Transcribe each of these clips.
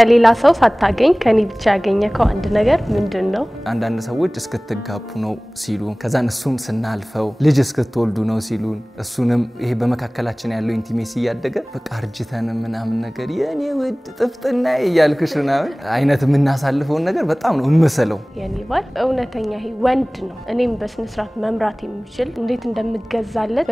ከሌላ ሰው ሳታገኝ ከኔ ብቻ ያገኘከው አንድ ነገር ምንድን ነው? አንዳንድ ሰዎች እስክትጋቡ ነው ሲሉ ከዛን እሱን ስናልፈው ልጅ እስክትወልዱ ነው ሲሉን እሱንም ይሄ በመካከላችን ያለው intimacy እያደገ በቃ አርጅተን ምናምን ነገር የኔ ውድ ጥፍጥና እያልኩሽ ምናምን አይነት የምናሳልፈውን ነገር በጣም ነው እምስለው። የኔ ባል እውነተኛ ይሄ ወንድ ነው። እኔም በስነስርዓት መምራት የሚችል እንዴት እንደምገዛለት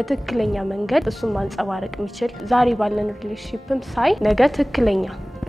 በትክክለኛ መንገድ እሱን ማንጸባረቅ የሚችል ዛሬ ባለን relationship ም ሳይ ነገ ትክክለኛ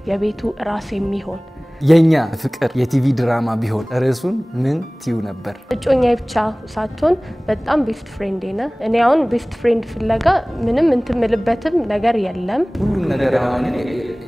የቤቱ ራስ የሚሆን የኛ ፍቅር የቲቪ ድራማ ቢሆን ርዕሱን ምን ትዩ ነበር? እጮኛ ብቻ ሳትሆን በጣም best friend ነን እኔ አሁን best friend ፍለጋ ምንም እንትምልበትም ነገር የለም። ሁሉም ነገር አሁን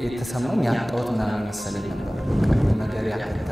የተሰማኝ ያጣሁት ምናምን መሰለኝ ነበር። ነገር የቆመ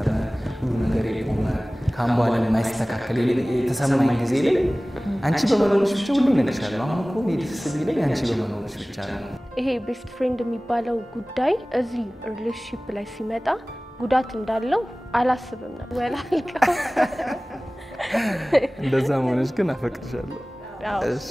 ከአምቧላ የማይስተካከል የተሰማኝ ጊዜ ላይ አንቺ በመኖርሽ ብቻ ሁሉ ነገርሻለሁ። አሁን እኮ እኔ ደስ የሚለኝ አንቺ በመኖርሽ ብቻ ነው። ይሄ best friend የሚባለው ጉዳይ እዚህ relationship ላይ ሲመጣ ጉዳት እንዳለው አላስብም ነው ወላልቀው እንደዛ መሆነች ግን አፈቅርሻለሁ። ዋናው እሺ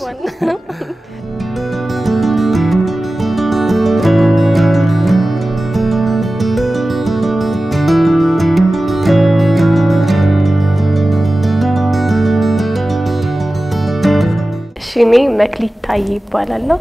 እኔ መክሊት ታዬ እባላለሁ።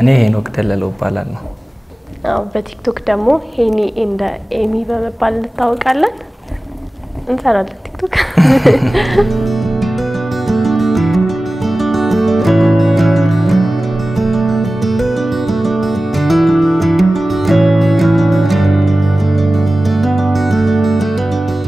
እኔ ሄኖክ ደለለው እባላለሁ። አዎ በቲክቶክ ደግሞ ሄኒ and ኤሚ በመባል እንታወቃለን። እንሰራለን ቲክቶክ።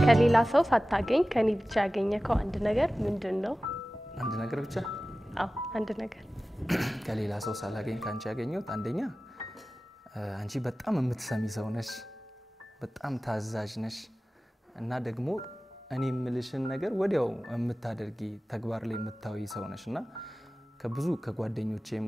ከሌላ ሰው ሳታገኝ ከኔ ብቻ ያገኘከው አንድ ነገር ምንድን ነው? አንድ ነገር ብቻ አንድ ነገር ከሌላ ሰው ሳላገኝ ከአንቺ ያገኘሁት አንደኛ አንቺ በጣም የምትሰሚ ሰው ነሽ፣ በጣም ታዛዥ ነሽ እና ደግሞ እኔ የምልሽን ነገር ወዲያው የምታደርጊ ተግባር ላይ የምታዊ ሰው ነሽ እና ከብዙ ከጓደኞቼም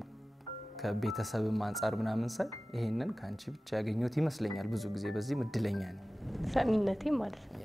ከቤተሰብም አንጻር ምናምን ሳይ ይሄንን ከአንቺ ብቻ ያገኘሁት ይመስለኛል። ብዙ ጊዜ በዚህም እድለኛ ነኝ። ሰሚነቴ ማለት ነው።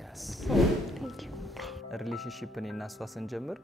relationship እኔ እና እሷ ስንጀምር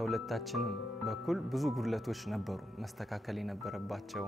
ከሁለታችንም በኩል ብዙ ጉድለቶች ነበሩ፣ መስተካከል የነበረባቸው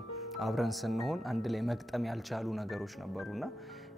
አብረን ስንሆን አንድ ላይ መግጠም ያልቻሉ ነገሮች ነበሩና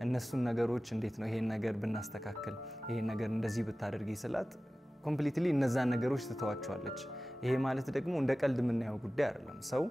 እነሱን ነገሮች እንዴት ነው ይሄን ነገር ብናስተካክል፣ ይሄን ነገር እንደዚህ ብታደርጊ ስላት completely እነዛን ነገሮች ትተዋቸዋለች። ይሄ ማለት ደግሞ እንደ ቀልድ የምናየው ጉዳይ አይደለም። ሰው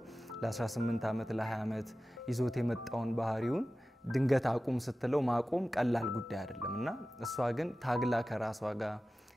ለ18 ዓመት ለ20 ዓመት ይዞት የመጣውን ባህሪውን ድንገት አቁም ስትለው ማቆም ቀላል ጉዳይ አይደለም እና እሷ ግን ታግላ ከራሷ ጋር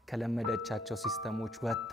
ከለመደቻቸው system ኦች ወጥታ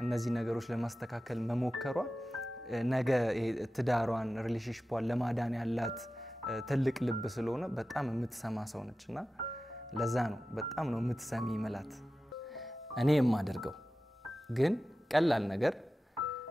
እነዚህ ነገሮች ለማስተካከል መሞከሯ ነገ ትዳሯን relationship ዋን ለማዳን ያላት ትልቅ ልብ ስለሆነ በጣም የምትሰማ ሰው ነች እና ለዛ ነው በጣም ነው የምትሰሚ ምላት። እኔ የማደርገው ግን ቀላል ነገር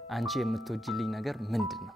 አንቺ የምትወጂልኝ ነገር ምንድን ነው?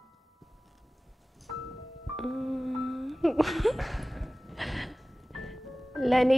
ለእኔ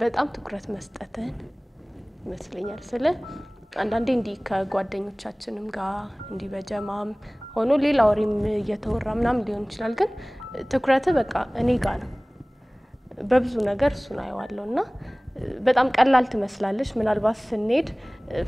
በጣም ትኩረት መስጠትን ይመስለኛል። ስለ አንዳንዴ እንዲህ ከጓደኞቻችንም ጋር እንዲህ በጀማም ሆኖ ሌላ ወሬም እየተወራ ምናምን ሊሆን ይችላል። ግን ትኩረት በቃ እኔ ጋር ነው። በብዙ ነገር እሱን አየዋለሁ እና በጣም ቀላል ትመስላለች። ምናልባት ስንሄድ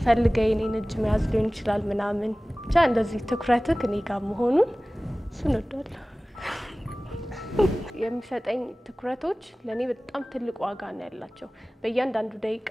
ፈልገ የኔን እጅ መያዝ ሊሆን ይችላል ምናምን ብቻ እንደዚህ ትኩረትህ እኔ ጋር መሆኑን እሱን እወዳለሁ። የሚሰጠኝ ትኩረቶች ለእኔ በጣም ትልቅ ዋጋ ነው ያላቸው። በእያንዳንዱ ደቂቃ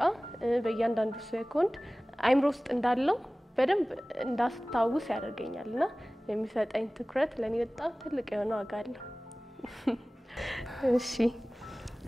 በእያንዳንዱ ሴኮንድ አይምሮ ውስጥ እንዳለው በደንብ እንዳስታውስ ያደርገኛል እና የሚሰጠኝ ትኩረት ለእኔ በጣም ትልቅ የሆነ ዋጋ አለው። እሺ፣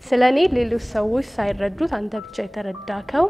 ስለ እኔ ሌሎች ሰዎች ሳይረዱት አንተ ብቻ የተረዳከው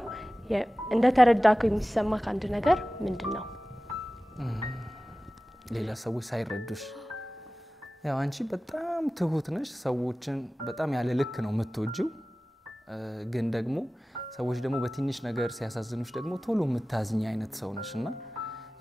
እንደ ተረዳከው የሚሰማ ከአንድ ነገር ምንድን ነው? ሌላ ሰዎች ሳይረዱሽ ያው አንቺ በጣም ትሁት ነሽ። ሰዎችን በጣም ያለ ልክ ነው የምትወጂው። ግን ደግሞ ሰዎች ደግሞ በትንሽ ነገር ሲያሳዝኑሽ ደግሞ ቶሎ የምታዝኝ አይነት ሰው ነሽ እና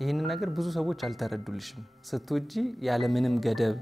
ይህንን ነገር ብዙ ሰዎች አልተረዱልሽም። ስትወጂ ያለ ምንም ገደብ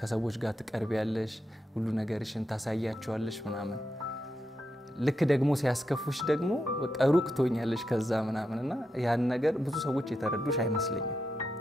ከሰዎች ጋር ትቀርቢያለሽ፣ ሁሉ ነገርሽን ታሳያቸዋለሽ ምናምን። ልክ ደግሞ ሲያስከፉሽ ደግሞ ሩቅ ትሆኛለሽ ከዛ ምናምን እና ያን ነገር ብዙ ሰዎች የተረዱሽ አይመስለኝም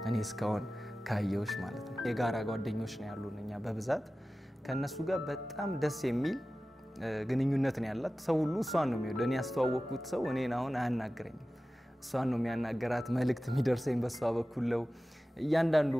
እኔ እስካሁን ካየውሽ ማለት ነው። የጋራ ጓደኞች ነው ያሉን እኛ በብዛት ከእነሱ ጋር በጣም ደስ የሚል ግንኙነት ነው ያላት። ሰው ሁሉ እሷን ነው የሚወደው። እኔ ያስተዋወቅኩት ሰው እኔን አሁን አያናግረኝም፣ እሷን ነው የሚያናገራት። መልእክት የሚደርሰኝ በእሷ በኩል ነው። እያንዳንዱ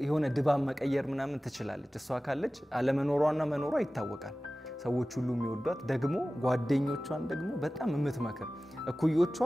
የሆነ ድባብ መቀየር ምናምን ትችላለች። እሷ ካለች አለመኖሯና መኖሯ ይታወቃል። ሰዎች ሁሉ የሚወዷት ደግሞ ጓደኞቿን ደግሞ በጣም የምትመክር እኩዮቿ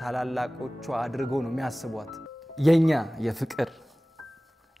ታላላቆቿ አድርገው ነው የሚያስቧት። የኛ የፍቅር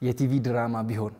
የቲቪ ድራማ ቢሆን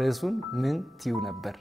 ርዕሱን ምን ትዩ ነበር?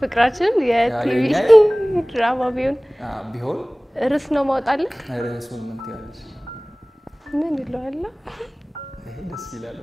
ፍቅራችን የቲቪ ድራማ ቢሆን ቢሆን ርዕስ ነው ማውጣለን። ርዕሱን ምን ትያለሽ? ምን ይለዋል? ይሄ ደስ ይላል።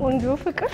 ቆንጆ ፍቅር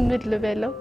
ምን ልበለው?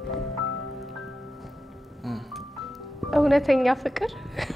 እውነተኛ ፍቅር?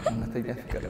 እውነተኛ ፍቅር?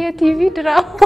የቲቪ ድራማ?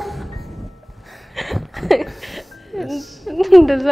እንደዛ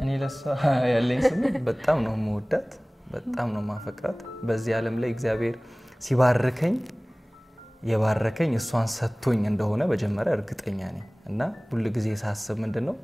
እኔ ለሷ ያለኝ ስሜት በጣም ነው የምወዳት፣ በጣም ነው ማፈቅራት። በዚህ ዓለም ላይ እግዚአብሔር ሲባርከኝ የባረከኝ እሷን ሰጥቶኝ እንደሆነ መጀመሪያ እርግጠኛ ነኝ። እና ሁል ጊዜ ሳስብ ምንድን ነው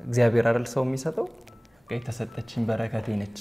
እግዚአብሔር አይደል ሰው የሚሰጠው? የተሰጠችኝ በረከቴ ነች።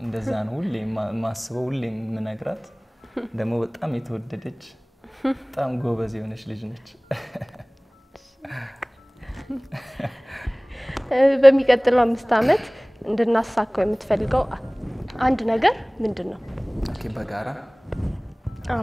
እንደዛ ነው ሁሌ የማስበው፣ ሁሌ የምነግራት። ደግሞ በጣም የተወደደች በጣም ጎበዝ የሆነች ልጅ ነች። በሚቀጥለው አምስት ዓመት እንድናሳካው የምትፈልገው አንድ ነገር ምንድን ነው? okay፣ በጋራ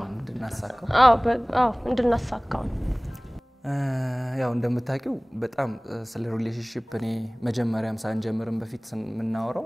እንድናሳካው እንድናሳካው ያው እንደምታውቂው በጣም ስለ relationship እኔ መጀመሪያም ሳንጀምርም በፊት የምናወራው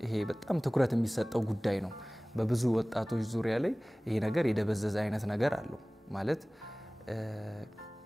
ይሄ በጣም ትኩረት የሚሰጠው ጉዳይ ነው። በብዙ ወጣቶች ዙሪያ ላይ ይሄ ነገር የደበዘዘ አይነት ነገር አለው ማለት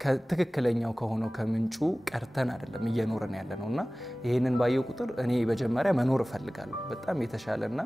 ከትክክለኛው ከሆነው ከምንጩ ቀርተን አይደለም እየኖርን ያለ ነው እና ይህንን ባየው ቁጥር እኔ መጀመሪያ መኖር እፈልጋለሁ። በጣም የተሻለና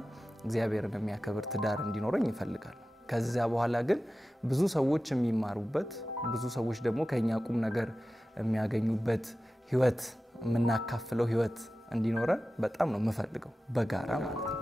እግዚአብሔርን የሚያከብር ትዳር እንዲኖረኝ እፈልጋለሁ። ከዚያ በኋላ ግን ብዙ ሰዎች የሚማሩበት ብዙ ሰዎች ደግሞ ከኛ ቁም ነገር የሚያገኙበት ህይወት የምናካፍለው ህይወት እንዲኖረን በጣም ነው የምፈልገው፣ በጋራ ማለት ነው።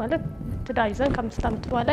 ማለት ትዳር ይዘን ከአምስት ዓመት በኋላ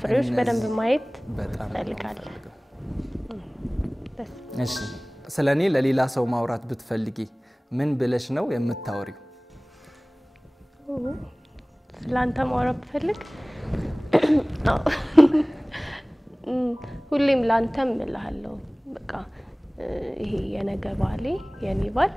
ፍሬዎች በደንብ ማየት እሺ፣ ስለ እኔ ለሌላ ሰው ማውራት ብትፈልጊ ምን ብለሽ ነው የምታወሪው? ስለአንተ ማውራት ብፈልግ ሁሌም ለአንተም እልሃለሁ። በቃ ይሄ የነገ ባሌ የኔ ባል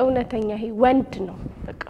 እውነተኛ ይሄ ወንድ ነው። በቃ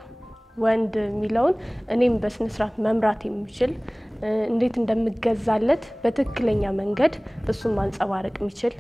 ወንድ የሚለውን እኔም በስነ ስርዓት መምራት የሚችል እንዴት እንደምገዛለት በትክክለኛ መንገድ እሱን ማንጸባረቅ የሚችል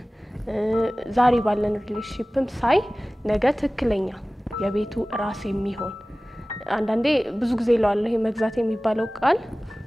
ዛሬ ባለን relationship ም ሳይ ነገ ትክክለኛ የቤቱ ራስ የሚሆን አንዳንዴ ብዙ ጊዜ እለዋለሁ ይሄ መግዛት የሚባለው ቃል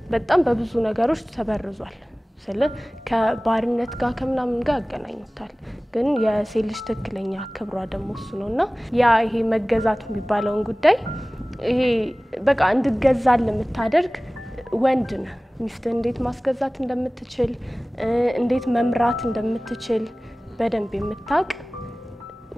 በጣም በብዙ ነገሮች ተበርዟል። ስለ ከባርነት ጋር ከምናምን ጋር ያገናኙታል። ግን የሴት ልጅ ትክክለኛ ክብሯ ደግሞ እሱ ነው እና ያ ይሄ መገዛት የሚባለውን ጉዳይ ይሄ በቃ እንድገዛል የምታደርግ ወንድ ነህ። ሚስትህ እንዴት ማስገዛት እንደምትችል እንዴት መምራት እንደምትችል በደንብ የምታውቅ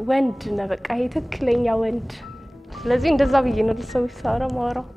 ወንድ ነህ። በቃ ይሄ ትክክለኛ ወንድ። ስለዚህ እንደዛ ብዬ ነው ለሰዎች ሳወራ ማወራው።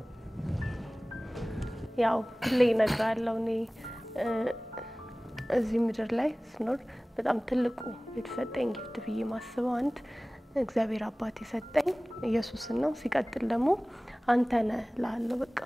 ያው ሁሌ እነግራለሁ እኔ እዚህ ምድር ላይ ስኖር በጣም ትልቁ የተሰጠኝ gift ብዬ ማስበው አንድ እግዚአብሔር አባት የሰጠኝ ኢየሱስን ነው። ሲቀጥል ደግሞ አንተ ነህ እልሃለሁ በቃ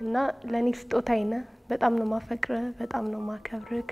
እና ለእኔ ስጦታዬ ነህ። በጣም ነው ማፈቅርህ፣ በጣም ነው ማከብርህ፣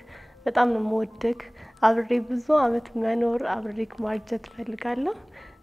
በጣም ነው የምወድህ። አብሬክ ብዙ አመት መኖር አብሬክ ማርጀት እፈልጋለሁ።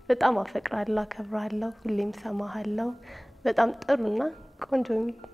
በጣም አፈቅርሃለሁ፣ አከብርሃለሁ፣ ሁሌም ሰማሃለሁ። በጣም ጥሩና ቆንጆ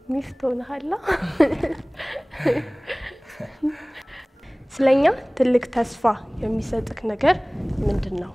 ሚስት ሆነሃለሁ። ስለኛ ትልቅ ተስፋ የሚሰጥክ ነገር ምንድን ነው?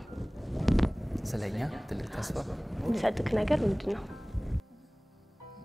ስለኛ ትልቅ ተስፋ የሚሰጥክ ነገር ምንድን ነው?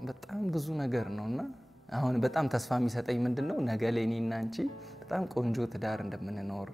በጣም ብዙ ነገር ነው እና አሁን በጣም ተስፋ የሚሰጠኝ ምንድን ነው ነገ ላይ እኔና አንቺ በጣም ቆንጆ ትዳር እንደምንኖር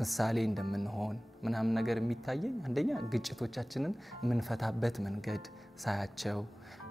ምሳሌ እንደምንሆን ምናምን ነገር የሚታየኝ አንደኛ ግጭቶቻችንን የምንፈታበት መንገድ ሳያቸው፣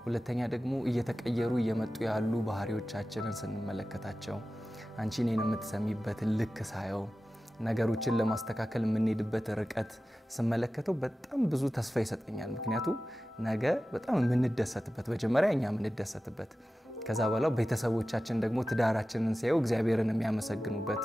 ሁለተኛ ደግሞ እየተቀየሩ እየመጡ ያሉ ባህሪዎቻችንን ስንመለከታቸው፣ አንቺ እኔን የምትሰሚበትን ልክ ሳየው፣ ነገሮችን ለማስተካከል የምንሄድበት ርቀት ስመለከተው በጣም ብዙ ተስፋ ይሰጠኛል። ምክንያቱም ነገ በጣም የምንደሰትበት መጀመሪያ እኛ የምንደሰትበት ከዛ በኋላ ቤተሰቦቻችን ደግሞ ትዳራችንን ሲያዩ እግዚአብሔርን የሚያመሰግኑበት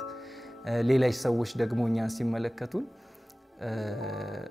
ሌሎች ሰዎች ደግሞ እኛን ሲመለከቱን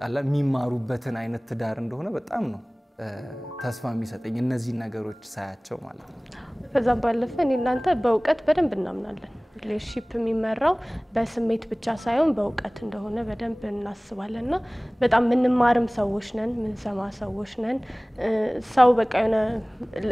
አላ የሚማሩበትን አይነት ትዳር እንደሆነ በጣም ነው ተስፋ የሚሰጠኝ እነዚህን ነገሮች ሳያቸው ማለት ነው። ከዛም ባለፈ እኔ እናንተ በእውቀት በደንብ እናምናለን። relationship የሚመራው በስሜት ብቻ ሳይሆን በእውቀት እንደሆነ በደንብ እናስባለን እና በጣም የምንማርም ሰዎች ነን፣ የምንሰማ ሰዎች ነን። ሰው በቃ የሆነ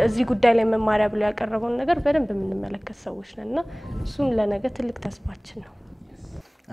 እዚህ ጉዳይ ላይ መማሪያ ብሎ ያቀረበውን ነገር በደንብ የምንመለከት ሰዎች ነን እና እሱም ለነገ ትልቅ ተስፋችን ነው።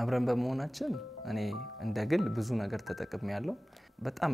አብረን በመሆናችን እኔ እንደ ግል ብዙ ነገር ተጠቅሜ ያለው በጣም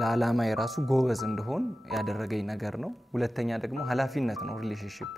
ለዓላማ የራሱ ጎበዝ እንደሆን ያደረገኝ ነገር ነው። ሁለተኛ ደግሞ ኃላፊነት ነው። relationship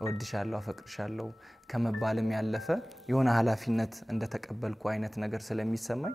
እወድሻለሁ፣ አፈቅርሻለሁ ከመባልም ያለፈ የሆነ ኃላፊነት እንደተቀበልኩ አይነት ነገር ስለሚሰማኝ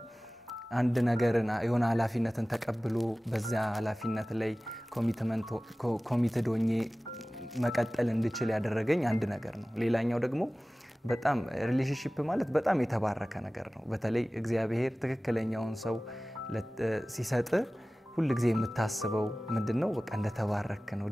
አንድ ነገርን የሆነ ኃላፊነትን ተቀብሎ በዚያ ኃላፊነት ላይ committed ሆኜ መቀጠል እንድችል ያደረገኝ አንድ ነገር ነው። ሌላኛው ደግሞ በጣም relationship ማለት በጣም የተባረከ ነገር ነው። በተለይ እግዚአብሔር ትክክለኛውን ሰው ሲሰጥ ሁል ጊዜ የምታስበው ምንድን ነው? በቃ እንደተባረክህ ነው።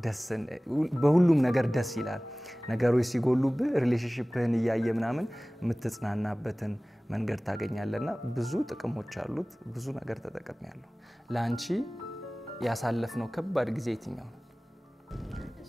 በሁሉም ነገር ደስ ይላል። ነገሮች ሲጎሉብህ relationship ህን እያየህ ምናምን የምትጽናናበትን መንገድ ታገኛለህና ብዙ ጥቅሞች አሉት። ብዙ ነገር ተጠቅሜያለሁ። ለአንቺ ያሳለፍነው ከባድ ጊዜ የትኛው ነው?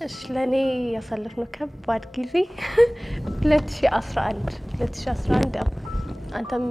እሺ ለእኔ ያሳለፍነው ከባድ ጊዜ 2011 2011 ያው አንተም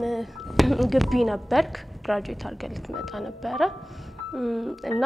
ግቢ ነበርክ graduate አድርገህ ልትመጣ ነበረ እና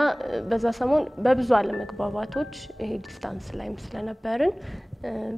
በዛ ሰሞን በብዙ አለመግባባቶች ይሄ distance ላይም ስለነበርን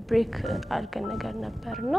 break አድርገን ነገር ነበር እና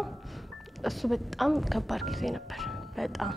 እሱ በጣም ከባድ ጊዜ ነበር። በጣም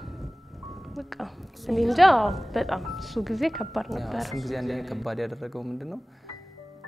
በቃ እኔ እንጃ በጣም እሱ ጊዜ ከባድ ነበር። እሱን ጊዜ አንደኛ ከባድ ያደረገው ምንድን ነው?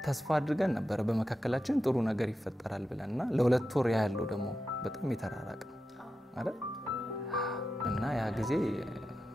ተስፋ አድርገን ነበረ በመካከላችን ጥሩ ነገር ይፈጠራል ብለን እና ለሁለት ወር ያለው ደግሞ በጣም የተራራቀ አይደል እና ያ ጊዜ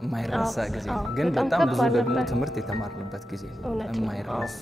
የማይረሳ ጊዜ ነው። ግን በጣም ብዙ ደግሞ ትምህርት የተማርንበት ጊዜ ነው የማይረሱ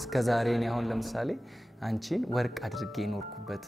እስከ ዛሬ እኔ አሁን ለምሳሌ አንቺን ወርቅ አድርጌ የኖርኩበት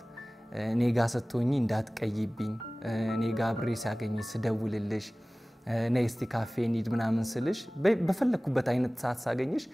እኔ ጋ ስትሆኚ እንዳትቀይብኝ እኔ ጋ አብሬ ሲያገኝ ስደውልልሽ ነይ እስቲ ካፌ እንሂድ ምናምን ስልሽ በፈለግኩበት አይነት ሰዓት ሳገኝሽ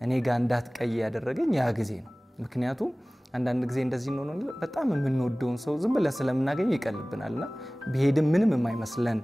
እኔ ጋር እንዳትቀይ ያደረገኝ ያ ጊዜ ነው። ምክንያቱም አንዳንድ ጊዜ እንደዚህ ነው ነው በጣም የምንወደውን ሰው ዝም ብለን ስለምናገኘው ይቀልብናል እና ቢሄድም ምንም የማይመስለን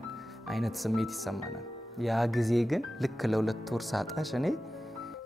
አይነት ስሜት ይሰማናል። ያ ጊዜ ግን ልክ ለሁለት ወር ሳጣሽ እኔ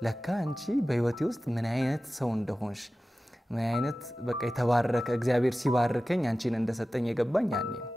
ለካ አንቺ በህይወቴ ውስጥ ምን አይነት ሰው እንደሆንሽ ምን አይነት በቃ የተባረከ እግዚአብሔር ሲባርከኝ አንቺን እንደሰጠኝ የገባኝ ያኔ ነው።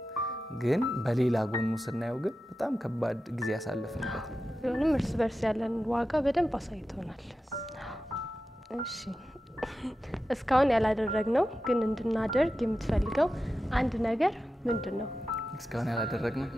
ግን በሌላ ጎኑ ስናየው ግን በጣም ከባድ ጊዜ ያሳለፍንበት ቢሆንም እርስ በርስ ያለን ዋጋ በደንብ አሳይቶናል። እሺ እስካሁን ያላደረግነው ግን እንድናደርግ የምትፈልገው አንድ ነገር ምንድን ነው? እስካሁን ያላደረግነው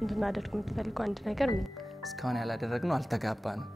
እንድናደርግ የምትፈልገው አንድ ነገር ምን? እስካሁን ያላደረግነው አልተጋባንም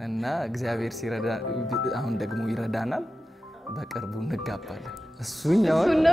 እና እግዚአብሔር ሲረዳ አሁን ደግሞ ይረዳናል። በቅርቡ እንጋባለን። እሱኛውን?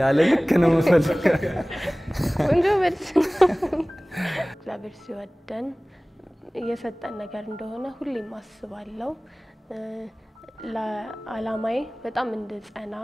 ያለ ልክ ነው የምፈልገው። ቆንጆ መልስ እግዚአብሔር ሲወደን እየሰጠን ነገር እንደሆነ ሁሌም አስባለሁ። ለአላማዬ በጣም እንድጸና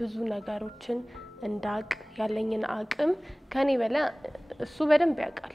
ብዙ ነገሮችን እንዳቅ ያለኝን አቅም ከኔ በላይ እሱ በደንብ ያውቃል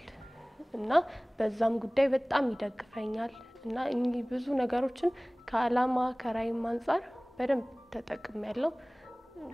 እና በዛም ጉዳይ በጣም ይደግፈኛል እና እኚህ ብዙ ነገሮችን ከአላማ ከራይም አንጻር በደንብ ተጠቅም ያለው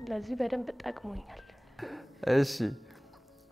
ለዚህ በደንብ ጠቅሞኛል። እሺ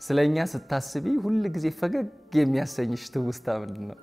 ስለ እኛ ስታስቢ ሁል ጊዜ ፈገግ የሚያሰኝሽ ትውስታ ምንድን ነው?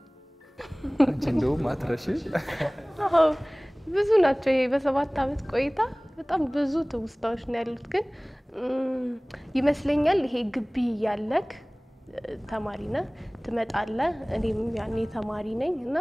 አንቺ እንደውም አትረሺ። አዎ ብዙ ናቸው። ይሄ በሰባት ዓመት ቆይታ በጣም ብዙ ትውስታዎች ነው ያሉት። ግን ይመስለኛል ይሄ ግቢ እያለክ ተማሪ ነህ ትመጣለህ። እኔም ያኔ ተማሪ ነኝ እና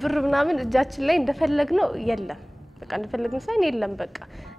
ብር ምናምን እጃችን ላይ እንደፈለግ ነው የለም በቃ እንደፈለግን ሳይሆን የለም በቃ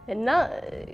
እና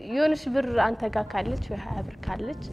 የሆነች ብር አንተ ጋር ካለች ወይ ሀያ ብር ካለች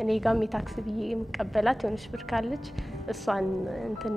እኔ ጋም የታክስ ብዬ የምቀበላት የሆነች ብር ካለች እሷን እንትን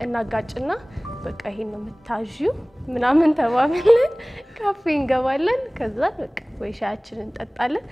እናጋጭና በቃ ይሄን ነው የምታዥው ምናምን ተባብለን ካፌ እንገባለን። ከዛ በቃ ወይ ሻያችን እንጠጣለን።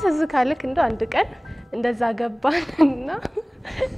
ትዝ ካለክ እንደ አንድ ቀን እንደዛ ገባን እና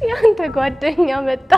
የአንተ ጓደኛ መጣ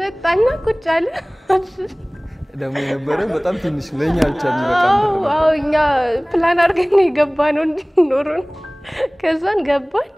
መጣና ቁጭ አለ ደግሞ የነበረ በጣም ትንሽ ለእኛ ብቻ የሚበቃ እኛ ፕላን አድርገን የገባ ነው እንዲኖሩን። ከዛን ገባን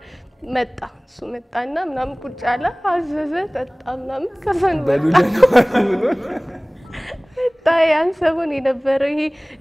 መጣ። እሱ መጣና ምናምን ቁጭ አለ አዘዘ ጠጣ ምናምን። ከዛን መጣ። ያን ሰሞን የነበረው ይሄ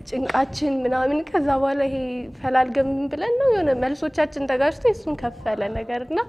ጭንቃችን ምናምን ከዛ በኋላ ይሄ ፈላልገን ምን ብለን ነው የሆነ መልሶቻችን ተጋጭቶ እሱን ከፈለ ነገር እና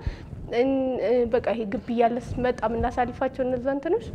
በቃ ይሄ ግቢ እያለ ስመጣ የምናሳልፋቸው እነዛ እንትኖች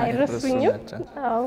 አይረሱኝም። አዎ።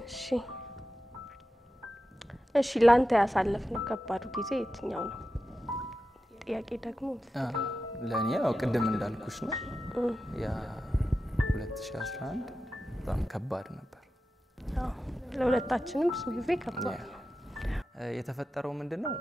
እሺ እሺ፣ ለአንተ ያሳለፍነው ከባዱ ጊዜ የትኛው ነው? ጥያቄ ደግሞ ለእኔ ያው ቅድም እንዳልኩሽ ነው ያ 2011 በጣም ከባድ ነበር። ለሁለታችንም ብዙ ጊዜ ከባድ እ፣ የተፈጠረው ምንድን ነው?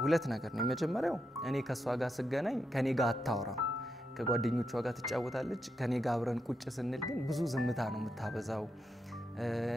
ሁለት ነገር ነው። የመጀመሪያው እኔ ከእሷ ጋር ስገናኝ ከኔ ጋር አታወራም፣ ከጓደኞቿ ጋር ትጫወታለች። ከኔ ጋር አብረን ቁጭ ስንል ግን ብዙ ዝምታ ነው የምታበዛው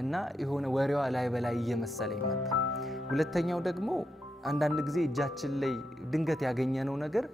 እና የሆነ ወሬዋ ላይ በላይ እየመሰለኝ መጣ። ሁለተኛው ደግሞ አንዳንድ ጊዜ እጃችን ላይ ድንገት ያገኘነው ነገር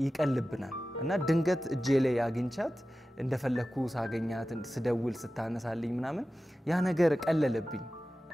ይቀልብናል እና ድንገት እጄ ላይ አግኝቻት እንደፈለግኩ ሳገኛት ስደውል ስታነሳልኝ ምናምን ያ ነገር ቀለለብኝ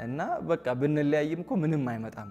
እና በቃ ብንለያይም እኮ ምንም አይመጣም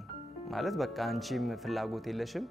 ማለት በቃ አንቺም ፍላጎት የለሽም።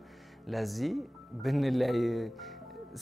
ለዚህ ብንለያይ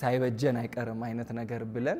ሳይበጀን አይቀርም አይነት ነገር ብለን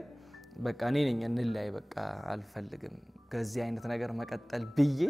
በቃ እኔ ነኝ እንለያይ በቃ አልፈልግም። ከዚህ አይነት ነገር መቀጠል ብዬ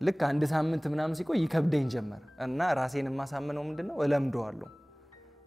ልክ አንድ ሳምንት ምናምን ሲቆይ ይከብደኝ ጀመር። እና ራሴን የማሳምነው ምንድን ነው እለምደዋለሁ።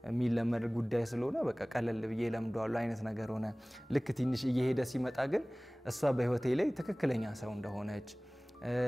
የሚለመድ ጉዳይ ስለሆነ በቃ ቀለል ብዬ እለምደዋለሁ አይነት ነገር ሆነ። ልክ ትንሽ እየሄደ ሲመጣ ግን እሷ በህይወቴ ላይ ትክክለኛ ሰው እንደሆነች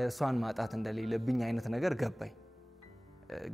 እሷን ማጣት እንደሌለብኝ አይነት ነገር ገባኝ።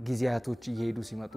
ጊዜያቶች እየሄዱ ሲመጡ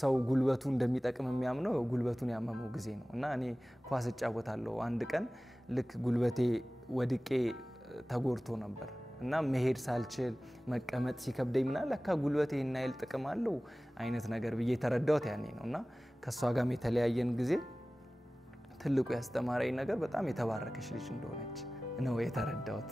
ሰው ጉልበቱ እንደሚጠቅም የሚያምነው ጉልበቱን ያመመው ጊዜ ነው እና እኔ ኳስ እጫወታለሁ። አንድ ቀን ልክ ጉልበቴ ወድቄ ተጎድቶ ነበር እና መሄድ ሳልችል መቀመጥ ሲከብደኝ ምናምን ለካ ጉልበቴ ይህን ያህል ጥቅም አለው አይነት ነገር ብዬ የተረዳሁት ያኔ ነው እና ከእሷ ጋርም የተለያየን ጊዜ ትልቁ ያስተማረኝ ነገር በጣም የተባረከች ልጅ እንደሆነች ነው የተረዳሁት።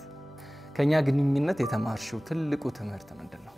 ከኛ ግንኙነት የተማርሽው ትልቁ ትምህርት ምንድን ነው?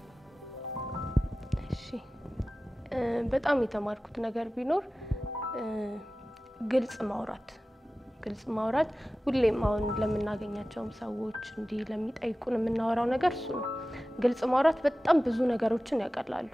በጣም የተማርኩት ነገር ቢኖር ግልጽ ማውራት ግልጽ ማውራት ሁሌም አሁን ለምናገኛቸውም ሰዎች እንዲህ ለሚጠይቁን የምናወራው ነገር እሱ ነው። ግልጽ ማውራት በጣም ብዙ ነገሮችን ያቀላሉ።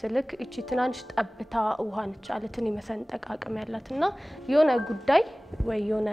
ስልክ እቺ ትናንሽ ጠብታ ውሃ ነች አለትን የመሰንጠቅ አቅም ያላት እና የሆነ ጉዳይ ወይ የሆነ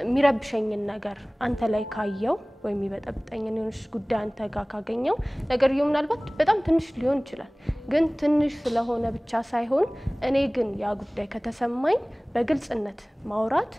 የሚረብሸኝን ነገር አንተ ላይ ካየው ወይ የሚበጠብጠኝን የሆነች ጉዳይ አንተ ጋር ካገኘው ነገርየው ምናልባት በጣም ትንሽ ሊሆን ይችላል። ግን ትንሽ ስለሆነ ብቻ ሳይሆን እኔ ግን ያ ጉዳይ ከተሰማኝ በግልጽነት ማውራት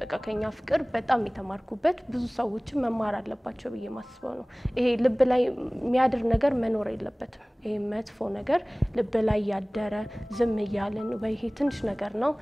በቃ ከኛ ፍቅር በጣም የተማርኩበት ብዙ ሰዎችን መማር አለባቸው ብዬ ማስበው ነው። ይሄ ልብ ላይ የሚያድር ነገር መኖር የለበትም። ይሄ መጥፎ ነገር ልብ ላይ ያደረ ዝም እያልን ወይ ይሄ ትንሽ ነገር ነው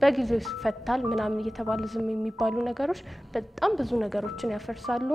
በጊዜው ይፈታል ምናምን እየተባለ ዝም የሚባሉ ነገሮች በጣም ብዙ ነገሮችን ያፈርሳሉ።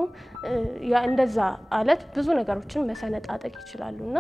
እንደዛ አለት ብዙ ነገሮችን መሰነጣጠቅ ይችላሉ እና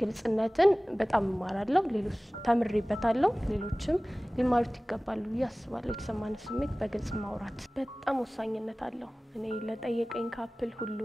ግልጽነትን በጣም እማራለሁ። ሌሎች ተምሬበታለሁ። ሌሎችም ሊማሩት ይገባሉ ብዬ አስባለሁ። የተሰማን ስሜት በግልጽ ማውራት በጣም ወሳኝነት አለው። እኔ ለጠየቀኝ ካፕል ሁሉ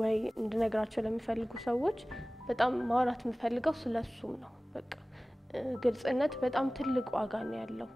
ወይ እንድነግራቸው ለሚፈልጉ ሰዎች በጣም ማውራት የምፈልገው ስለሱም ነው። በቃ ግልጽነት በጣም ትልቅ ዋጋ ነው ያለው።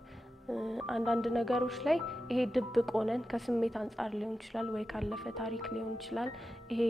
አንዳንድ ነገሮች ላይ ይሄ ድብቅ ሆነን ከስሜት አንጻር ሊሆን ይችላል፣ ወይ ካለፈ ታሪክ ሊሆን ይችላል። ይሄ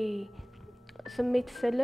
ስሜት ስል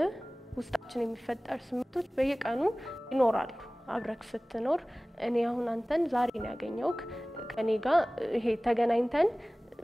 ውስጣችን የሚፈጠር ስሜቶች በየቀኑ ይኖራሉ። አብረክ ስትኖር እኔ አሁን አንተን ዛሬ ነው ያገኘውክ ከኔ ጋር ይሄ ተገናኝተን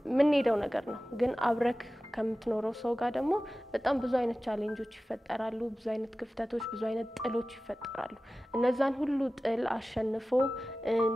የምንሄደው ነገር ነው። ግን አብረክ ከምትኖረው ሰው ጋር ደግሞ በጣም ብዙ አይነት challenge ኦች ይፈጠራሉ። ብዙ አይነት ክፍተቶች፣ ብዙ አይነት ጥሎች ይፈጠራሉ። እነዛን ሁሉ ጥል አሸንፎ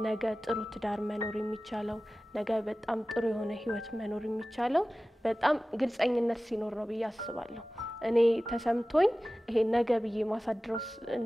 ነገ ጥሩ ትዳር መኖር የሚቻለው ነገ በጣም ጥሩ የሆነ ህይወት መኖር የሚቻለው በጣም ግልጸኝነት ሲኖር ነው ብዬ አስባለሁ። እኔ ተሰምቶኝ ይሄ ነገ ብዬ ማሳድረው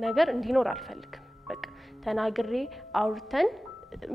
ነገር እንዲኖር አልፈልግም። በቃ ተናግሬ አውርተን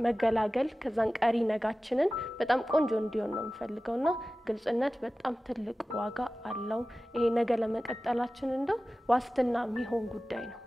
መገላገል ከዛን ቀሪ ነጋችንን በጣም ቆንጆ እንዲሆን ነው የምፈልገው እና ግልጽነት በጣም ትልቅ ዋጋ አለው። ይሄ ነገ ለመቀጠላችን እንደው ዋስትና የሚሆን ጉዳይ ነው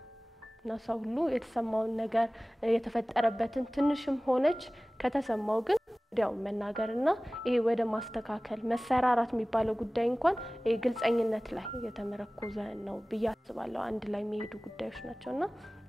እና ሰው ሁሉ የተሰማውን ነገር የተፈጠረበትን ትንሽም ሆነች ከተሰማው ግን ወዲያው መናገር እና ይሄ ወደ ማስተካከል መሰራራት የሚባለው ጉዳይ እንኳን ይሄ ግልጸኝነት ላይ የተመረኮዘ ነው ብዬ አስባለሁ። አንድ ላይ የሚሄዱ ጉዳዮች ናቸው እና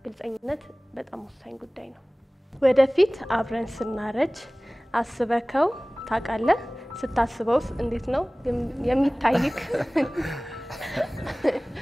ግልጸኝነት በጣም ወሳኝ ጉዳይ ነው። ወደፊት አብረን ስናረጅ አስበከው ታውቃለህ? ስታስበውስ እንዴት ነው የሚታይክ?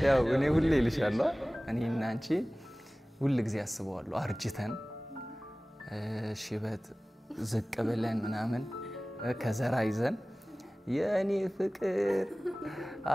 ያው እኔ ሁሌ እልሻለሁ እኔና አንቺ ሁል ጊዜ አስበዋለሁ አርጅተን ሽበት ዝቅ ብለን ምናምን ከዘራ ይዘን የእኔ ፍቅር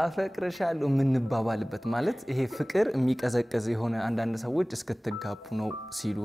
አፈቅርሻለሁ የምንባባልበት ማለት ይሄ ፍቅር የሚቀዘቅዝ የሆነ አንዳንድ ሰዎች እስክትጋቡ ነው ሲሉ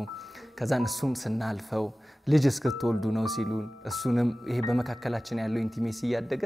ከዛን እሱን ስናልፈው ልጅ እስክትወልዱ ነው ሲሉን እሱንም ይሄ በመካከላችን ያለው ኢንቲሜሲ እያደገ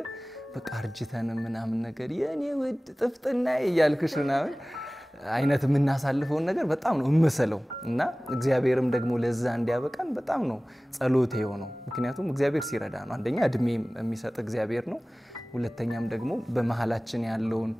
በቃ አርጅተን ምናምን ነገር የእኔ ውድ ጥፍጥና እያልኩሽ ምናምን አይነት የምናሳልፈውን ነገር በጣም ነው እምስለው እና እግዚአብሔርም ደግሞ ለዛ እንዲያበቃን በጣም ነው ጸሎቴ የሆነው። ምክንያቱም እግዚአብሔር ሲረዳ ነው። አንደኛ እድሜ የሚሰጥ እግዚአብሔር ነው። ሁለተኛም ደግሞ በመሀላችን ያለውን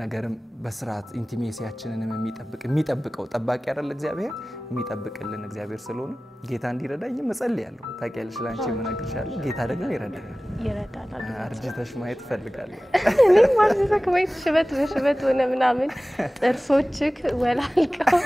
ነገርም በስርዓት ኢንቲሜሲያችንንም የሚጠብቅ የሚጠብቀው ጠባቂ አይደል እግዚአብሔር የሚጠብቅልን እግዚአብሔር ስለሆነ ጌታ እንዲረዳኝ እጸልያለሁ። ታውቂያለሽ፣ ለአንቺ እነግርሻለሁ። ጌታ ደግሞ ይረዳል። ይረዳል። አርጅተሽ ማየት እፈልጋለሁ። እኔም አርጅተህ ማየት ሽበት በሽበት ሆነ ምናምን ጥርሶችህ ወላልቀው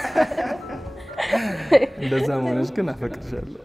እንደዛ መሆነች ግን አፈቅርሻለሁ።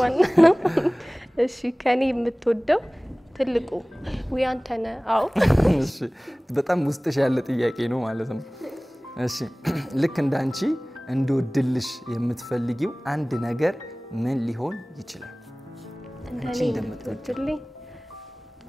ዋና ነው። እሺ ከኔ የምትወደው ትልቁ ውይ አንተ ነህ። አዎ እሺ በጣም ውስጥሽ ያለ ጥያቄ ነው ማለት ነው። እሺ ልክ እንዳንቺ እንድወድልሽ የምትፈልጊው አንድ ነገር ምን ሊሆን ይችላል? እንደኔ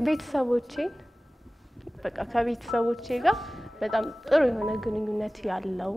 ቤተሰቦቼን በቃ ከቤተሰቦቼ ጋር በጣም ጥሩ የሆነ ግንኙነት ያለው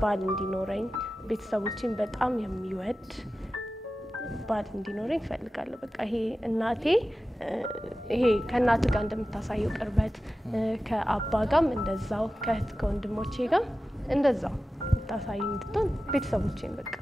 ባል እንዲኖረኝ ቤተሰቦቼን በጣም የሚወድ ባል እንዲኖረኝ እፈልጋለሁ። በቃ ይሄ እናቴ ይሄ ከእናት ጋር እንደምታሳየው ቅርበት ከአባ ጋም እንደዛው ከእህት ከወንድሞቼ ጋም እንደዛው የምታሳይ እንድትሆን ቤተሰቦቼን በቃ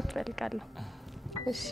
እፈልጋለሁ። እሺ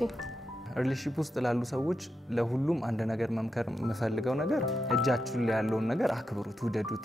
relationship ውስጥ ላሉ ሰዎች ለሁሉም አንድ ነገር መምከር የምፈልገው ነገር እጃችሁ ላይ ያለውን ነገር አክብሩት፣ ውደዱት።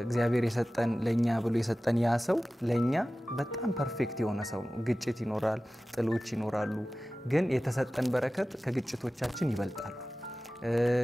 እግዚአብሔር የሰጠን ለእኛ ብሎ የሰጠን ያ ሰው ለእኛ በጣም perfect የሆነ ሰው ነው። ግጭት ይኖራል፣ ጥሎች ይኖራሉ። ግን የተሰጠን በረከት ከግጭቶቻችን ይበልጣሉ።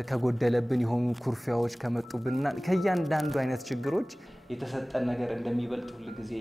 ከጎደለብን የሆኑ ኩርፊያዎች ከመጡብንና ከእያንዳንዱ አይነት ችግሮች የተሰጠን ነገር እንደሚበልጥ ሁል ጊዜ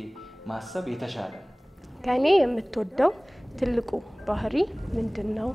ማሰብ የተሻለ ነው። ከእኔ የምትወደው ትልቁ ባህሪ ምንድን ነው?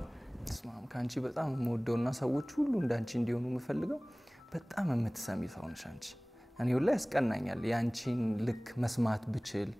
ከአንቺ በጣም የምወደውና ሰዎች ሁሉ እንዳንቺ እንዲሆኑ የምፈልገው በጣም የምትሰሚ ሰው ነሽ አንቺ። እኔ ሁላ ያስቀናኛል የአንቺን ልክ መስማት ብችል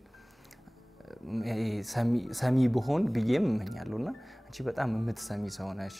ሰሚ- ብሆን ብዬም እመኛለሁ እና አንቺ በጣም የምትሰሚ ሰው ነሽ።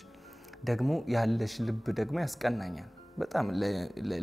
ደግሞ ያለሽ ልብ ደግሞ ያስቀናኛል በጣም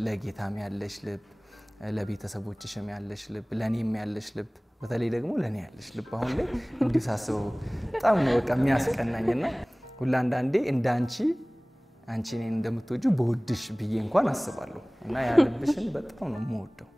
ለጌታም ያለሽ ልብ፣ ለቤተሰቦችሽም ያለሽ ልብ፣ ለእኔም ያለሽ ልብ በተለይ ደግሞ ለእኔ ያለሽ ልብ አሁን ላይ እንዲሁ ሳስበው በጣም ነው በቃ የሚያስቀናኝና ሁላ አንዳንዴ እንደ አንቺ አንቺ እኔን እንደምትወጁ በውድሽ ብዬ እንኳን አስባለሁ እና ያ በጣም ነው የምወደው።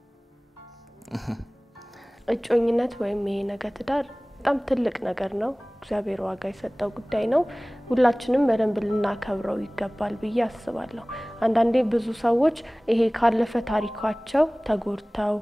እጮኝነት ወይም ይሄ ነገ ትዳር በጣም ትልቅ ነገር ነው። እግዚአብሔር ዋጋ የሰጠው ጉዳይ ነው። ሁላችንም በደንብ ልናከብረው ይገባል ብዬ አስባለሁ። አንዳንዴ ብዙ ሰዎች ይሄ ካለፈ ታሪካቸው ተጎድተው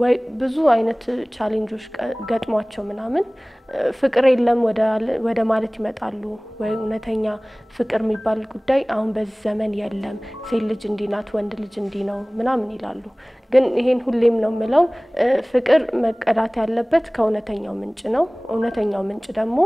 ወይ ብዙ አይነት challenge ኦች ገጥሟቸው ምናምን ፍቅር የለም ወደ- ማለት ይመጣሉ። ወይ እውነተኛ ፍቅር የሚባል ጉዳይ አሁን በዚህ ዘመን የለም፣ ሴት ልጅ እንዲህ ናት፣ ወንድ ልጅ እንዲህ ነው ምናምን ይላሉ። ግን ይሄን ሁሌም ነው የምለው ፍቅር መቀዳት ያለበት ከእውነተኛው ምንጭ ነው። እውነተኛው ምንጭ ደግሞ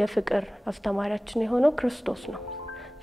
የፍቅር አስተማሪያችን የሆነው ክርስቶስ ነው።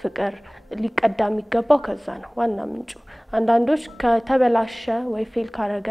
ፍቅር ሊቀዳ የሚገባው ከዛ ነው ዋና ምንጩ። አንዳንዶች ከተበላሸ ወይ ፌል ካረገ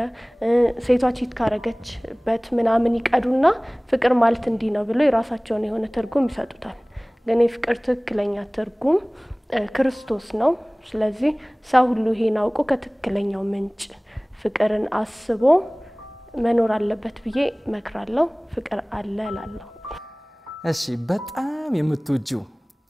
ሴቷ ቺት ካረገችበት ምናምን ይቀዱና ፍቅር ማለት እንዲህ ነው ብሎ የራሳቸውን የሆነ ትርጉም ይሰጡታል። ግን የፍቅር ትክክለኛ ትርጉም ክርስቶስ ነው። ስለዚህ ሰው ሁሉ ይሄን አውቆ ከትክክለኛው ምንጭ ፍቅርን አስቦ መኖር አለበት ብዬ እመክራለሁ። ፍቅር አለ እላለሁ። እሺ በጣም የምትወጂው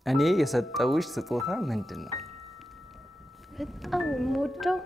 እኔ የሰጠውሽ ስጦታ ምንድን ነው? በጣም የምወደው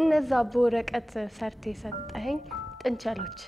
እነዛ በወረቀት ሰርት የሰጠኸኝ ጥንቸሎች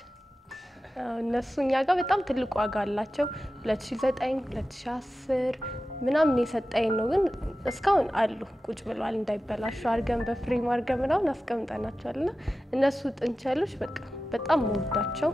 እነሱ እኛ ጋር በጣም ትልቅ ዋጋ አላቸው። 2009 2010 ምናምን የሰጠኝ ነው፣ ግን እስካሁን አሉ ቁጭ ብለዋል። እንዳይበላሹ አድርገን በፍሬም አድርገን ምናምን አስቀምጠናቸዋል። እና እነሱ ጥንቸሎች በቃ በጣም መወዳቸው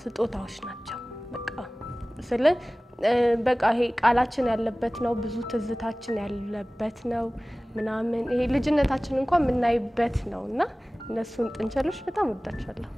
ስጦታዎች ናቸው። በቃ እ በቃ ይሄ ቃላችን ያለበት ነው፣ ብዙ ትዝታችን ያለበት ነው ምናምን ይሄ ልጅነታችን እንኳን የምናይበት ነው እና እነሱን ጥንቸሎች በጣም ወዳቸዋለሁ።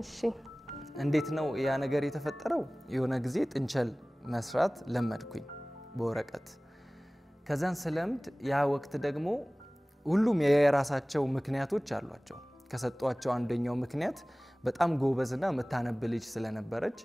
እሺ እንዴት ነው ያ ነገር የተፈጠረው? የሆነ ጊዜ ጥንቸል መስራት ለመድኩኝ በወረቀት። ከዛን ስለምድ ያ ወቅት ደግሞ ሁሉም የራሳቸው ምክንያቶች አሏቸው። ከሰጧቸው አንደኛው ምክንያት በጣም ጎበዝና የምታነብ ልጅ ስለነበረች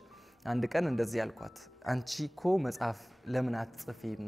አንድ ቀን እንደዚህ ያልኳት፣ አንቺ እኮ መጽሐፍ ለምን አትጽፊም?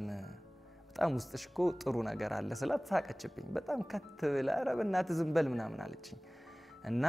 በጣም ውስጥሽ እኮ ጥሩ ነገር አለ ስላት ሳቀችብኝ። በጣም ከት ብላ ኧረ በእናትህ ዝም በል ምናምን አለችኝ። እና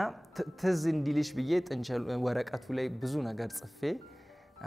ትዝ እንዲልሽ ብዬ ጥንቸል ወረቀቱ ላይ ብዙ ነገር ጽፌ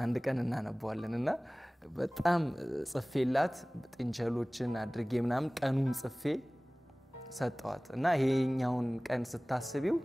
አንድ ቀን እናነበዋለን እና በጣም ጽፌላት ጥንቸሎችን አድርጌ ምናምን ቀኑን ጽፌ ሰጠዋት እና ይሄኛውን ቀን ስታስቢው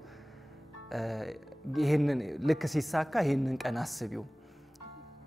ይህንን ልክ ሲሳካ ይህንን ቀን አስቢው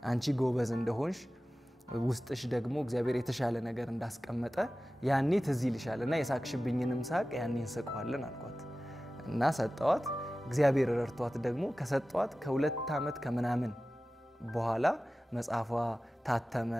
አንቺ ጎበዝ እንደሆንሽ ውስጥሽ ደግሞ እግዚአብሔር የተሻለ ነገር እንዳስቀመጠ ያኔ ትዝ ይልሻል እና የሳቅሽብኝንም ሳቅ ያኔ እንስቀዋለን አልኳት እና ሰጠዋት። እግዚአብሔር ረድቷት ደግሞ ከሰጠኋት ከሁለት ዓመት ከምናምን በኋላ መጽሐፏ ታተመ።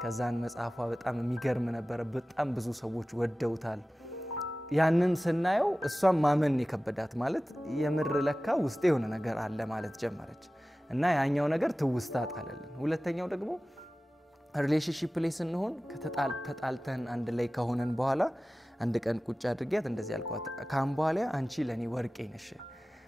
ከዛን መጽሐፏ በጣም የሚገርም ነበረ። በጣም ብዙ ሰዎች ወደውታል። ያንን ስናየው እሷም ማመን የከበዳት ማለት የምር ለካ ውስጤ የሆነ ነገር አለ ማለት ጀመረች እና ያኛው ነገር ትውስታ ጣለልን። ሁለተኛው ደግሞ relationship ላይ ስንሆን ተጣልተን አንድ ላይ ከሆነን በኋላ አንድ ቀን ቁጭ አድርጊያት እንደዚህ አልኳት፣ ካሁን በኋላ አንቺ ለእኔ ወርቄ ነሽ፣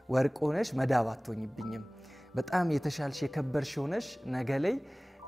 ወርቅ ሆነሽ መዳብ አትሆኝብኝም። በጣም የተሻልሽ የከበርሽ ሆነሽ ነገ ላይ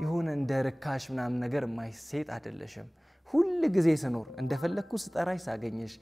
የሆነ እንደ ርካሽ ምናምን ነገር የማይሴጥ አይደለሽም። ሁል ጊዜ ስኖር እንደፈለግኩ ስጠራሽ ሳገኘሽ፣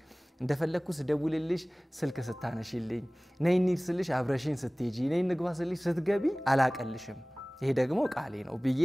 እንደፈለግኩ ስደውልልሽ ስልክ ስታነሽልኝ፣ ነይ እንሂድ ስልሽ አብረሽኝ ስትሄጂ፣ ነይ እንግባ ስልሽ ስትገቢ አላቀልሽም። ይሄ ደግሞ ቃሌ ነው ብዬ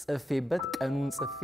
ጽፌበት ቀኑን ጽፌ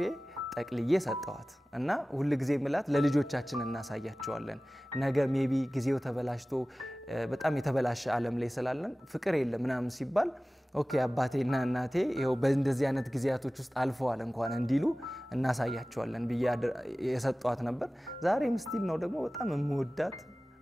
ጠቅልዬ ሰጠኋት እና ሁል ጊዜ ምላት ለልጆቻችን እናሳያቸዋለን። ነገ maybe ጊዜው ተበላሽቶ በጣም የተበላሸ ዓለም ላይ ስላለን ፍቅር የለም ምናምን ሲባል okay አባቴና እናቴ ይኸው በእንደዚህ አይነት ጊዜያቶች ውስጥ አልፈዋል እንኳን እንዲሉ እናሳያቸዋለን ብዬ የሰጠኋት ነበር። ዛሬም still ነው ደግሞ በጣም የምወዳት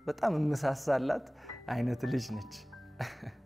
በጣም የምሳሳላት አይነት ልጅ ነች።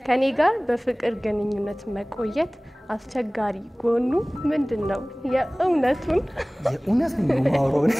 ከኔ ጋር በፍቅር ግንኙነት መቆየት አስቸጋሪ ጎኑ ምንድን ነው? የእውነቱን የእውነት ነው ማውሮን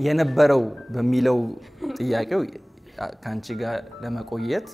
የነበረው በሚለው ጥያቄው ከአንቺ ጋር ለመቆየት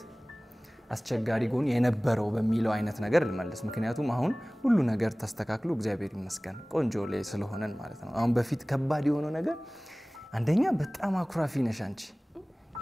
አስቸጋሪ ጎን የነበረው በሚለው አይነት ነገር ልመልስ። ምክንያቱም አሁን ሁሉ ነገር ተስተካክሎ እግዚአብሔር ይመስገን ቆንጆ ላይ ስለሆነን ማለት ነው። አሁን በፊት ከባድ የሆነው ነገር አንደኛ በጣም አኩራፊ ነሽ አንቺ።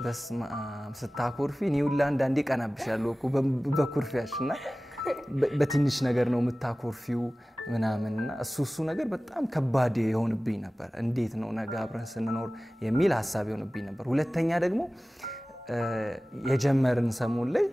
በስመ አብ ስታኮርፊ እኔ ሁላ አንዳንዴ ቀናብሻለሁ በኩርፊያሽ እና በትንሽ ነገር ነው የምታኮርፊው ምናምን እና እሱ እሱ ነገር በጣም ከባድ የሆንብኝ ነበር። እንዴት ነው ነገ አብረን ስንኖር የሚል ሀሳብ የሆንብኝ ነበር። ሁለተኛ ደግሞ የጀመርን ሰሞን ላይ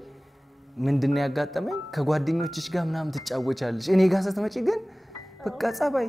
ምንድን ነው ያጋጠመኝ? ከጓደኞችሽ ጋር ምናምን ትጫወቻለሽ፣ እኔ ጋር ስትመጪ ግን በቃ ጸባይ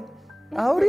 አውሪ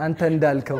አንተ እንዳልከው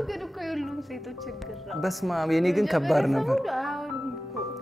በስመ አብ። የኔ ግን ከባድ ነበር።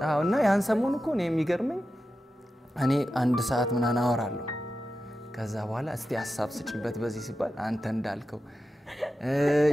አዎ እና ያን ሰሞን እኮ እኔ የሚገርመኝ እኔ አንድ ሰዓት ምናምን አወራለሁ ከዛ በኋላ እስቲ ሀሳብ ስጭበት በዚህ ሲባል አንተ እንዳልከው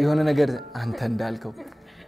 የሆነ ነገር አንተ እንዳልከው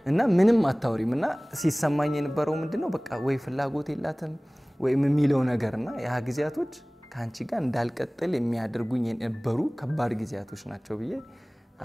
እና ምንም አታወሪም። እና ሲሰማኝ የነበረው ምንድን ነው በቃ ወይ ፍላጎት የላትም ወይም የሚለው ነገር እና ያ ጊዜያቶች ከአንቺ ጋር እንዳልቀጥል የሚያደርጉኝ የነበሩ ከባድ ጊዜያቶች ናቸው ብዬ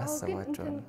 አስባቸዋለሁ።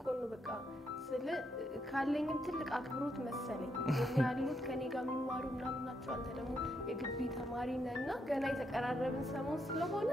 ካለኝም ትልቅ አክብሮት መሰለኝ ያሉት ከኔ ጋር የሚማሩ ምናምን ናቸው። አንተ ደግሞ የግቢ ተማሪ ነህ እና ገና የተቀራረብን ሰሞን ስለሆነ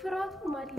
ፍርሃቱ አለ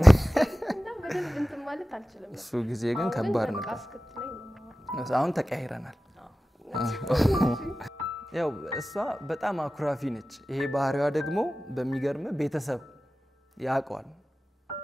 እና በደንብ እንትን ማለት አልችልም። እሱ ጊዜ ግን ከባድ ነበር። አሁን ተቀያይረናል። ያው እሷ በጣም አኩራፊ ነች። ይሄ ባህሪዋ ደግሞ በሚገርም ቤተሰብ ያውቀዋል።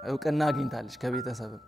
እውቅና አግኝታለች ከቤተሰብም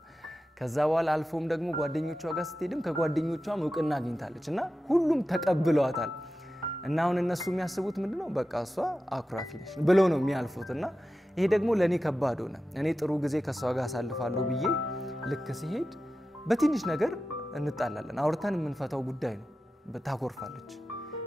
ከዛ በኋላ አልፎም ደግሞ ጓደኞቿ ጋር ስትሄድም ከጓደኞቿም እውቅና አግኝታለች እና ሁሉም ተቀብለዋታል። እና አሁን እነሱ የሚያስቡት ምንድን ነው በቃ እሷ አኩራፊ ነች ብለው ነው የሚያልፉት። እና ይሄ ደግሞ ለእኔ ከባድ ሆነ። እኔ ጥሩ ጊዜ ከእሷ ጋር አሳልፋለሁ ብዬ ልክ ሲሄድ በትንሽ ነገር እንጣላለን። አውርተን የምንፈታው ጉዳይ ነው። ታኮርፋለች።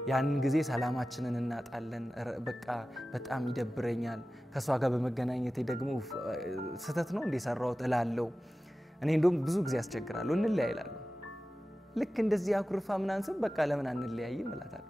ያንን ጊዜ ሰላማችንን እናጣለን። በቃ በጣም ይደብረኛል። ከእሷ ጋር በመገናኘቴ ደግሞ ስህተት ነው እንደ ሰራሁት እላለሁ። እኔ እንደውም ብዙ ጊዜ ያስቸግራለሁ። እንለያይ እላለሁ። ልክ እንደዚህ አኩርፋ ምናምን ስል በቃ ለምን አንለያይም እላታለሁ።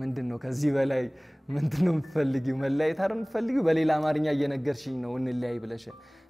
ምንድን ነው ከዚህ በላይ ምንድን ነው የምትፈልጊው? መለያየት አይደል የምትፈልጊው? በሌላ አማርኛ እየነገርሽኝ ነው እንለያይ ብለሽ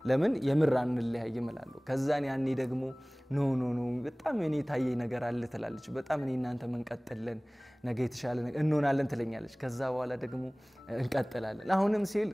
ለምን የምር አንለያይም እላለሁ። ከዛን ያኔ ደግሞ no no no በጣም እኔ የታየኝ ነገር አለ ትላለች። በጣም እኔ እና አንተ መቀጠል አለብን ነገ የተሻለ ነገር እንሆናለን ትለኛለች። ከዛ በኋላ ደግሞ እንቀጥላለን አሁንም ሲል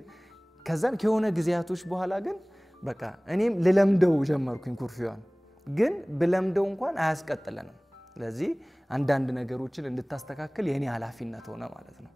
ከዛን ከሆነ ጊዜያቶች በኋላ ግን በቃ እኔም ልለምደው ጀመርኩኝ ኩርፊዋን። ግን ብለምደው እንኳን አያስቀጥለንም። ስለዚህ አንዳንድ ነገሮችን እንድታስተካክል የእኔ ኃላፊነት ሆነ ማለት ነው።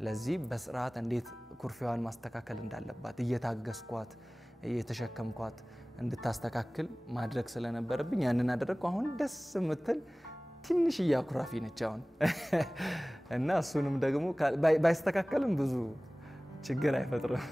ለዚህ በስርዓት እንዴት ኩርፊዋን ማስተካከል እንዳለባት እየታገስኳት የተሸከምኳት እንድታስተካክል ማድረግ ስለነበረብኝ ያንን አደረግኩ። አሁን ደስ የምትል ትንሽዬ አኩራፊ ነች አሁን እና እሱንም ደግሞ ባይስተካከልም ብዙ ችግር አይፈጥርም።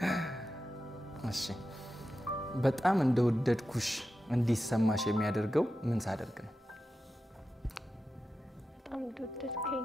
እሺ በጣም እንደወደድኩሽ እንዲሰማሽ የሚያደርገው ምን ሳደርግ ነው? እንደወደድከኝ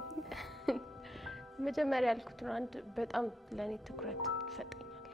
መጀመሪያ ያልኩት ነው። አንድ በጣም ለእኔ ትኩረት ትሰጠኛለህ።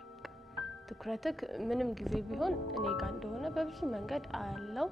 ትኩረትህ ምንም ጊዜ ቢሆን እኔ ጋር እንደሆነ በብዙ መንገድ አያለው።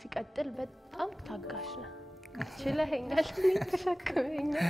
ሲቀጥል በጣም ታጋሽ ነህ። ችለኸኛል፣ ተሸክመኛል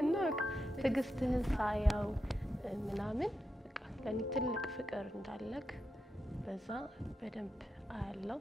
እና ትዕግስትህን ሳያው ምናምን ለእኔ ትልቅ ፍቅር እንዳለህ በዛ በደንብ አያለሁ።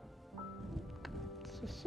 እሱ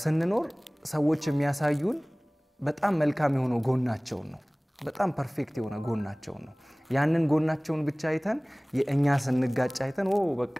ስንኖር ሰዎች የሚያሳዩን በጣም መልካም የሆነው ጎናቸውን ነው። በጣም perfect የሆነ ጎናቸውን ነው። ያንን ጎናቸውን ብቻ አይተን የእኛ ስንጋጭ አይተን ኦ በቃ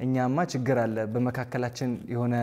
እኛማ ችግር አለ በመካከላችን የሆነ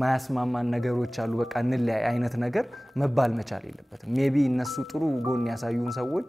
ማያስማማን ነገሮች አሉ፣ በቃ እንለያይ አይነት ነገር መባል መቻል የለበትም። maybe እነሱ ጥሩ ጎን ያሳዩን ሰዎች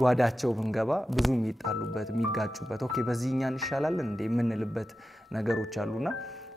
ጓዳቸው ብንገባ ብዙ የሚጣሉበት የሚጋጩበት፣ okay በዚህ እኛ እንሻላለን እንዴ የምንልበት ነገሮች አሉና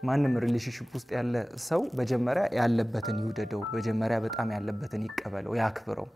ማንም relationship ውስጥ ያለ ሰው መጀመሪያ ያለበትን ይውደደው፣ መጀመሪያ በጣም ያለበትን ይቀበለው፣ ያክብረው።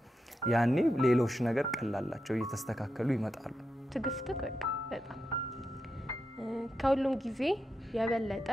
ያኔ ሌሎች ነገር ቀላላቸው እየተስተካከሉ ይመጣሉ። ትዕግስትህ በቃ በጣም ከሁሉም ጊዜ የበለጠ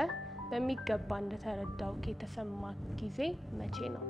በሚገባ እንደተረዳው የተሰማ ጊዜ መቼ ነው?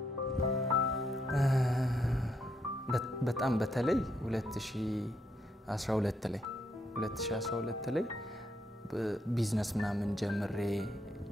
በጣም በተለይ 2012 ላይ 2012 ላይ ቢዝነስ ምናምን ጀምሬ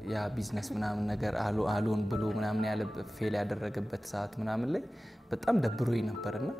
ያ ቢዝነስ ምናምን ነገር አሉ አሉን ብሎ ምናምን ያለ ፌል ያደረገበት ሰዓት ምናምን ላይ በጣም ደብሮኝ ነበር እና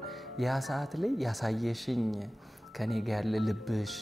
ያ ሰዓት ላይ ያሳየሽኝ ከኔ ጋ ያለ ልብሽ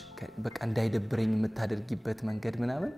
በቃ እንዳይደብረኝ የምታደርጊበት መንገድ ምናምን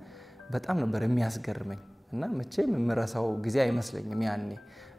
በጣም ነበር የሚያስገርመኝ እና መቼም የምረሳው ጊዜ አይመስለኝም ያኔ።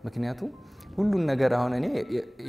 ምክንያቱም ሁሉን ነገር አሁን እኔ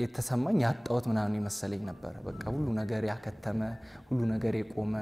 የተሰማኝ ያጣሁት ምናምን የመሰለኝ ነበረ። በቃ ሁሉ ነገር ያከተመ፣ ሁሉ ነገር የቆመ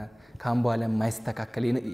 ከአሁን በኋላ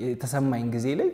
የተሰማኝ ጊዜ ላይ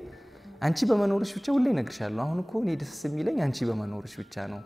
አንቺ በመኖርሽ ብቻ ሁሌ እነግርሻለሁ። አሁን እኮ እኔ ደስ የሚለኝ አንቺ በመኖርሽ ብቻ ነው፣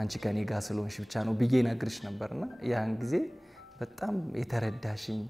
አንቺ ከኔ ጋር ስለሆንሽ ብቻ ነው ብዬ ነግርሽ ነበርና ያን ጊዜ በጣም የተረዳሽኝ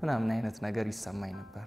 ምናምን አይነት ነገር ይሰማኝ ነበር።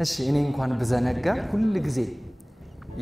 እሺ እኔ እንኳን ብዘነጋ ሁል ጊዜ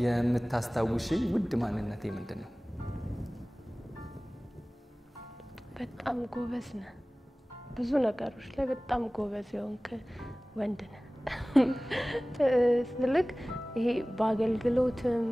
የምታስታውሽኝ ውድ ማንነቴ ምንድን ነው? በጣም ጎበዝ ነህ። ብዙ ነገሮች ላይ በጣም ጎበዝ የሆንክ ወንድ ነህ። ስልክ ይሄ በአገልግሎትም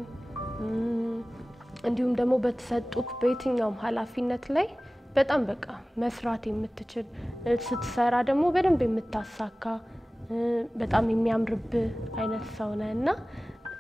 እንዲሁም ደግሞ በተሰጡት በየትኛውም ኃላፊነት ላይ በጣም በቃ መስራት የምትችል ስትሰራ ደግሞ በደንብ የምታሳካ በጣም የሚያምርብህ አይነት ሰው ነህ እና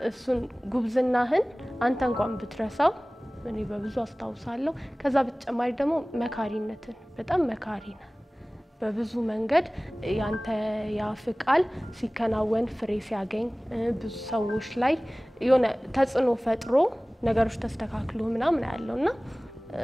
እሱን ጉብዝናህን አንተ እንኳን ብትረሳው እኔ በብዙ አስታውሳለሁ። ከዛ በተጨማሪ ደግሞ መካሪነትን በጣም መካሪ ነህ። በብዙ መንገድ ያንተ የአፍ ቃል ሲከናወን ፍሬ ሲያገኝ ብዙ ሰዎች ላይ የሆነ ተጽዕኖ ፈጥሮ ነገሮች ተስተካክሎ ምናምን ያለው እና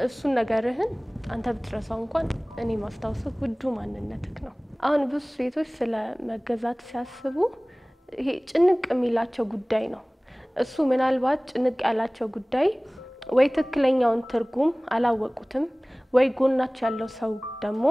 እሱን ነገርህን አንተ ብትረሳው እንኳን እኔ ማስታወስህ ውዱ ማንነትህ ነው። አሁን ብዙ ሴቶች ስለ መገዛት ሲያስቡ ይሄ ጭንቅ የሚላቸው ጉዳይ ነው። እሱ ምናልባት ጭንቅ ያላቸው ጉዳይ ወይ ትክክለኛውን ትርጉም አላወቁትም ወይ ጎናቸው ያለው ሰው ደግሞ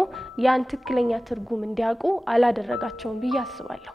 ያን ትክክለኛ ትርጉም እንዲያውቁ አላደረጋቸውም ብዬ አስባለሁ።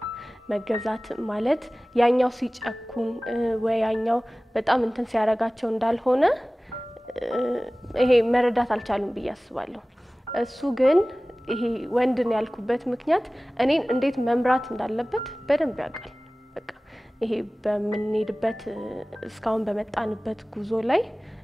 መገዛት ማለት ያኛው ሲጨኩን ወይ ያኛው በጣም እንትን ሲያደርጋቸው እንዳልሆነ ይሄ መረዳት አልቻሉም ብዬ አስባለሁ። እሱ ግን ይሄ ወንድን ያልኩበት ምክንያት እኔን እንዴት መምራት እንዳለበት በደንብ ያውቃል። በቃ ይሄ በምንሄድበት እስካሁን በመጣንበት ጉዞ ላይ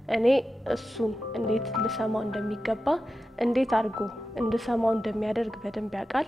እኔ እሱን እንዴት ልሰማው እንደሚገባ እንዴት አድርጎ እንድሰማው እንደሚያደርግ በደንብ ያውቃል።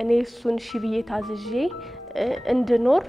እኔ እሱን ሺ ብዬ ታዝዤ እንድኖር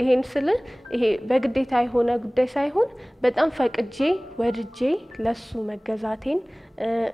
ይሄን ስል ይሄ በግዴታ የሆነ ጉዳይ ሳይሆን በጣም ፈቅጄ ወድጄ ለሱ መገዛቴን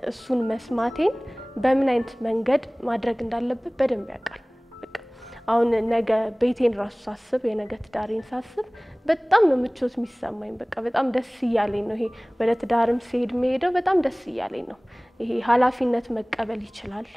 እሱን መስማቴን በምን አይነት መንገድ ማድረግ እንዳለበት በደንብ ያውቃል። አሁን ነገ ቤቴን ራሱ ሳስብ የነገ ትዳሬን ሳስብ በጣም ነው ምቾት የሚሰማኝ። በቃ በጣም ደስ እያለኝ ነው። ይሄ ወደ ትዳርም ሲሄድ መሄደው በጣም ደስ እያለኝ ነው። ይሄ ኃላፊነት መቀበል ይችላል።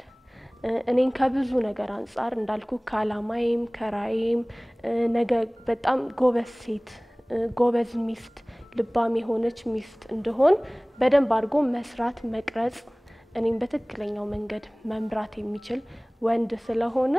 እኔን ከብዙ ነገር አንጻር እንዳልኩ ከአላማዬም ከራዬም ነገ በጣም ጎበዝ ሴት፣ ጎበዝ ሚስት፣ ልባም የሆነች ሚስት እንደሆን በደንብ አድርጎ መስራት መቅረጽ እኔም በትክክለኛው መንገድ መምራት የሚችል ወንድ ስለሆነ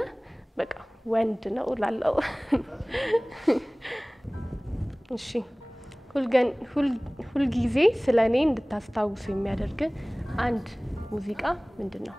በቃ ወንድ ነው ላለው እሺ ሁልጊዜ ስለ እኔ እንድታስታውሱ የሚያደርግ አንድ ሙዚቃ ምንድን ነው?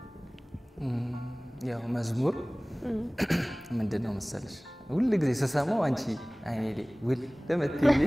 ያው መዝሙር ምንድን ነው መሰለሽ ሁል ጊዜ ስሰማው አንቺ አይኔ ውል ለምትይ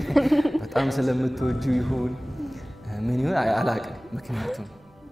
በጣም ስለምትወጁ ይሁን ምን ይሁን አላውቅም። ምክንያቱም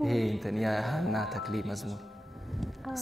ይሄ እንትን የሀና ተክሌ መዝሙር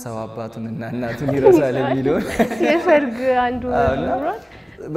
ሰው አባቱን እና እናቱን ይረሳል የሚለውን የሰርግ አንዱ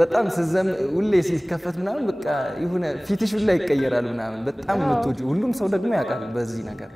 በጣም ስዘም ሁሌ ሲከፈት ምናምን በቃ የሆነ ፊትሽ ሁላ ይቀየራል ምናምን በጣም የምትወጁ ሁሉም ሰው ደግሞ ያውቃል በዚህ ነገር።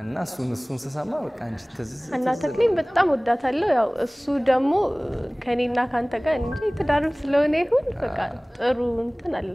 እና እሱን እሱን ስሰማ በቃ አንቺ ትዝ እና ተክሌም በጣም ወዳታለሁ። ያው እሱ ደግሞ ከኔና ከአንተ ጋር እንጂ ትዳርም ስለሆነ ይሁን በቃ ጥሩ እንትን አለ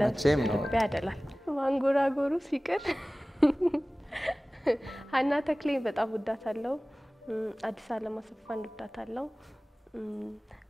መቼም ነው ያደላል። ማንጎራጎሩ ሲቅር ሀና ተክሌን በጣም ወዳታለሁ። አዲስ አለም አሰፋን ወዳታለሁ።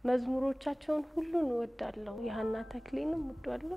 መዝሙሮቻቸውን ሁሉን እወዳለሁ። የሀና ተክሌንም እወዳለሁ።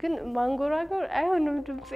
ግን ማንጎራጎር አይሆንም ድምፄ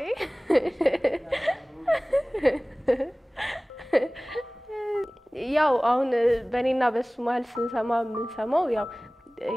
ያው አሁን በእኔና በሱ መሀል ስንሰማ የምንሰማው ያው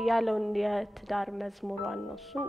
ያለውን የትዳር መዝሙሯን ነው። እሱን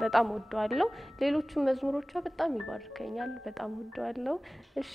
በጣም ወደዋለሁ። ሌሎቹም መዝሙሮቿ በጣም ይባርከኛል። በጣም ወደዋለሁ። እሺ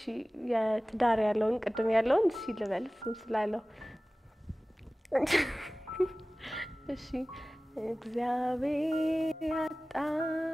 የትዳር ያለውን ቅድም ያለውን እሺ ልበል እሱን ስላለው እሺ እግዚአብሔር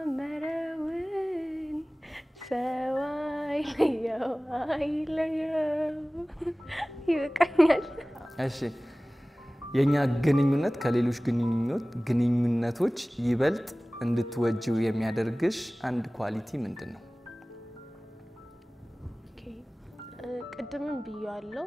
ያጣመረውን ሰው አይለየው አይለየው። ይበቃኛል። እሺ የእኛ ግንኙነት ከሌሎች ግንኙነቶች ይበልጥ እንድትወጂው የሚያደርግሽ አንድ ኳሊቲ ምንድን ነው? ቅድምም ብያዋለሁ።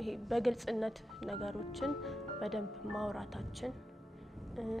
ይሄ በግልጽነት ነገሮችን በደንብ ማውራታችን፣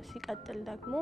ሲቀጥል ደግሞ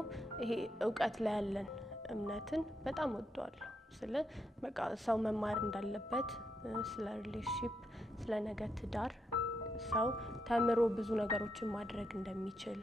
ይሄ እውቀት ላይ ያለን እምነትን በጣም ወደዋለሁ። ስለ በቃ ሰው መማር እንዳለበት ስለ relationship፣ ስለ ነገ ትዳር ሰው ተምሮ ብዙ ነገሮችን ማድረግ እንደሚችል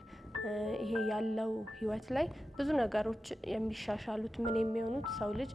ይሄ ያለው ህይወት ላይ ብዙ ነገሮች የሚሻሻሉት ምን የሚሆኑት ሰው ልጅ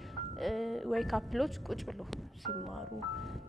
ወይ couple ኦች ቁጭ ብሎ ሲማሩ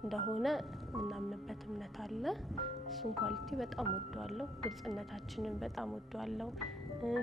እንደሆነ የምናምንበት እምነት አለ። እሱን quality በጣም ወደዋለሁ። ግልጽነታችንን በጣም ወደዋለሁ።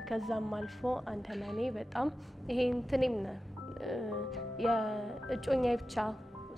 ከዛም አልፎ አንተ ለእኔ በጣም ይሄ እንትኔም ነ የእጮኛ ብቻ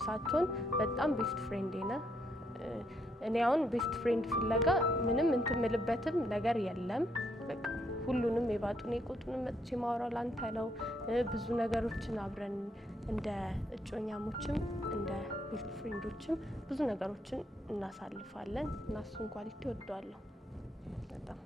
ሳትሆን በጣም best friend ኤ ነህ። እኔ አሁን best friend ፍለጋ ምንም እንትን ምልበትም ነገር የለም። ሁሉንም የባጡን የቁጡንም መጥቼ ማውራው ላንተ ነው። ብዙ ነገሮችን አብረን እንደ እጮኛሞችም እንደ best friend ኦችም ብዙ ነገሮችን እናሳልፋለን እና እሱን quality ወደዋለሁ በጣም።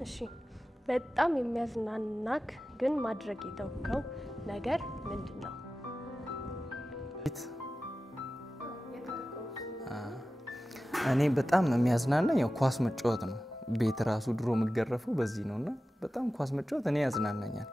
እሺ በጣም የሚያዝናናክ ግን ማድረግ የተውከው ነገር ምንድን ነው? እኔ በጣም የሚያዝናናኝ ኳስ መጫወት ነው። ቤት ራሱ ድሮ የምገረፈው በዚህ ነው እና በጣም ኳስ መጫወት እኔ ያዝናናኛል።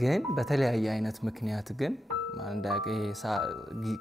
ግን በተለያየ አይነት ምክንያት ግን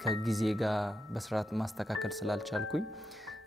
ከጊዜ ጋር በስርዓት ማስተካከል ስላልቻልኩኝ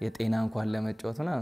የጤና እንኳን ለመጫወት ና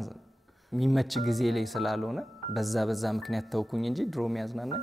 የሚመች ጊዜ ላይ ስላልሆነ በዛ በዛ ምክንያት ተውኩኝ እንጂ ድሮ የሚያዝናናኝ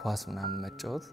ኳስ ምናምን መጫወት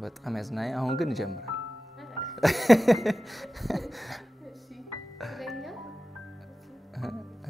በጣም ያዝናናኝ። አሁን ግን እጀምራል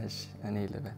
እሺ እኔ ልበል።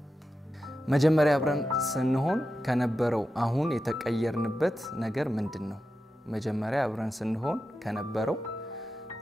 መጀመሪያ አብረን ስንሆን ከነበረው አሁን የተቀየርንበት ነገር ምንድን ነው? መጀመሪያ አብረን ስንሆን ከነበረው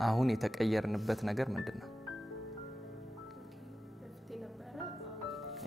አሁን የተቀየርንበት ነገር ምንድን ነው?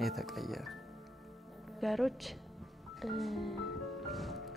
የተቀየረ ነገሮች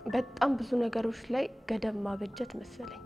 በጣም ብዙ ነገሮች ላይ ገደብ ማበጀት መሰለኝ።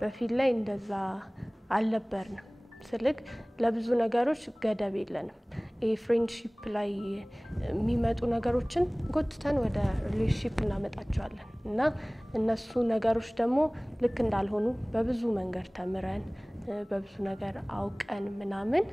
በፊት ላይ እንደዛ አልነበርንም። ስልክ ለብዙ ነገሮች ገደብ የለንም። ይህ friendship ላይ የሚመጡ ነገሮችን ጎትተን ወደ relationship እናመጣቸዋለን። እና እነሱ ነገሮች ደግሞ ልክ እንዳልሆኑ በብዙ መንገድ ተምረን በብዙ ነገር አውቀን ምናምን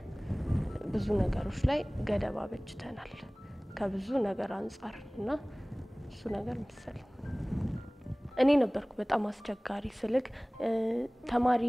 ብዙ ነገሮች ላይ ገደብ አበጅተናል ከብዙ ነገር አንጻር እና እሱ ነገር መሰለኝ እኔ ነበርኩ በጣም አስቸጋሪ ስልክ። ተማሪ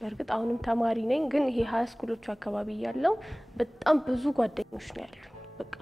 በእርግጥ አሁንም ተማሪ ነኝ፣ ግን ይሄ high school ኦቹ አካባቢ ያለው በጣም ብዙ ጓደኞች ነው ያሉ በቃ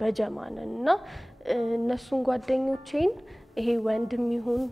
በጀማ ነን እና እነሱን ጓደኞቼን ይሄ ወንድም ይሁን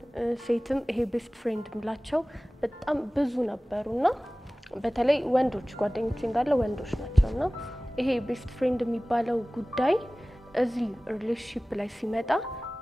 ሴትም ይሄ best friend ምላቸው በጣም ብዙ ነበሩ እና በተለይ ወንዶች ጓደኞች እንዳለ ወንዶች ናቸው እና ይሄ best friend የሚባለው ጉዳይ እዚህ relationship ላይ ሲመጣ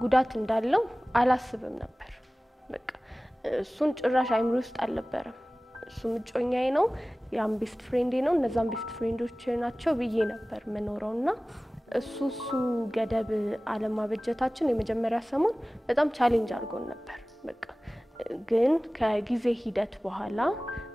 ጉዳት እንዳለው አላስብም ነበር። በቃ እሱን ጭራሽ አይምሮ ውስጥ አልነበረም። እሱ እጮኛዬ ነው፣ ያም best friend ኤ ነው፣ እነዛም best friend ኦች ናቸው ብዬ ነበር ምኖረው እና እሱ እሱ ገደብ አለማበጀታችን የመጀመሪያ ሰሞን በጣም challenge አድርጎን ነበር። በቃ ግን ከጊዜ ሂደት በኋላ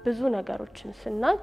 ብዙ ነገሮችን ስናቅ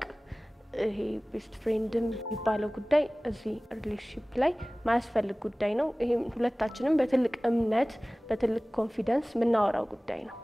ይሄ best friend ም የሚባለው ጉዳይ እዚህ relationship ላይ ማያስፈልግ ጉዳይ ነው። ይሄም ሁለታችንም በትልቅ እምነት በትልቅ confidence የምናወራው ጉዳይ ነው።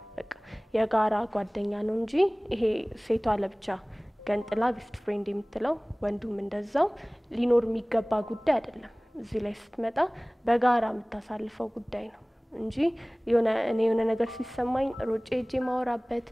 የጋራ ጓደኛ ነው እንጂ ይሄ ሴቷ ለብቻ ገንጥላ best friend የምትለው ወንዱም እንደዛው ሊኖር የሚገባ ጉዳይ አይደለም። እዚህ ላይ ስትመጣ በጋራ የምታሳልፈው ጉዳይ ነው እንጂ የሆነ እኔ የሆነ ነገር ሲሰማኝ ሮጬ ሄጄ ማወራበት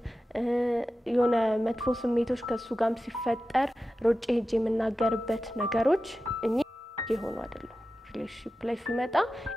የሆነ መጥፎ ስሜቶች ከእሱ ጋርም ሲፈጠር ሮጬ ሄጄ የምናገርበት ነገሮች እኚህ የሆኑ አይደለም። relationship ላይ ሲመጣ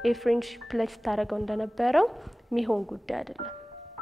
የ friendship ላይ ስታደርገው እንደነበረው የሚሆን ጉዳይ አይደለም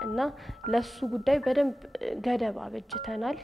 እና ለሱ ጉዳይ በደንብ ገደብ አበጅተናል።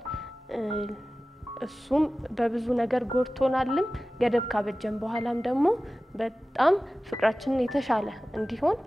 እሱም በብዙ ነገር ጎድቶናልም። ገደብ ካበጀን በኋላም ደግሞ በጣም ፍቅራችንን የተሻለ እንዲሆን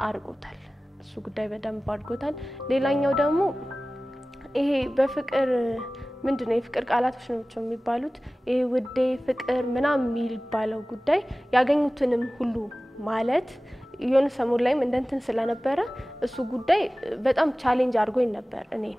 አድርጎታል። እሱ ጉዳይ በደንብ አድርጎታል። ሌላኛው ደግሞ ይሄ በፍቅር ምንድን ነው የፍቅር ቃላቶች ናቸው የሚባሉት። ይሄ ውዴ፣ ፍቅር ምናምን የሚባለው ጉዳይ ያገኙትንም ሁሉ ማለት የሆነ ሰሞን ላይም እንደንትን ስለነበረ እሱ ጉዳይ በጣም challenge አድርጎኝ ነበር እኔን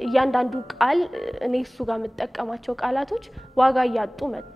እያንዳንዱ ቃል እኔ እሱ ጋር የምጠቀማቸው ቃላቶች ዋጋ እያጡ መጡ።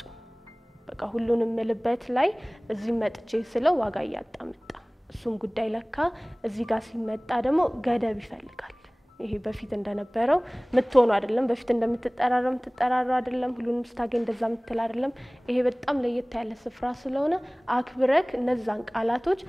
በቃ ሁሉንም ምልበት ላይ እዚህ መጥቼ ስለው ዋጋ እያጣ መጣ። እሱም ጉዳይ ለካ እዚህ ጋር ሲመጣ ደግሞ ገደብ ይፈልጋል። ይሄ በፊት እንደነበረው ምትሆኑ አይደለም። በፊት እንደምትጠራራ ምትጠራራ አይደለም። ሁሉንም ስታገኝ እንደዛ ምትል አይደለም። ይሄ በጣም ለየት ያለ ስፍራ ስለሆነ አክብረክ እነዛን ቃላቶች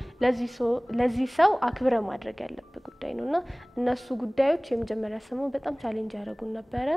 ለዚህ ሰው አክብረ ማድረግ ያለብህ ጉዳይ ነው እና እነሱ ጉዳዮች የመጀመሪያ ሰሞን በጣም challenge ያደረጉን ነበረ።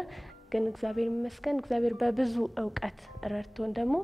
ግን እግዚአብሔር ይመስገን እግዚአብሔር በብዙ እውቀት ረድቶን ደግሞ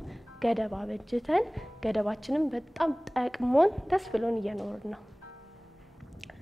ገደብ አበጅተን ገደባችንም በጣም ጠቅሞን ደስ ብሎን እየኖርን ነው።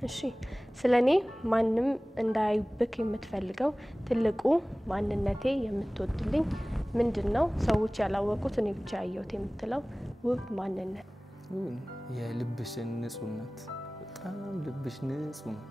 እሺ ስለ እኔ ማንም እንዳያዩብክ የምትፈልገው ትልቁ ማንነቴ የምትወድልኝ ምንድን ነው? ሰዎች ያላወቁት እኔ ብቻ ያየሁት የምትለው ውብ ማንነት። የልብሽን ንጹህነት በጣም ልብሽ ንጹህ ነው።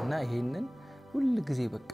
እና ይሄንን ሁል ጊዜ በቃ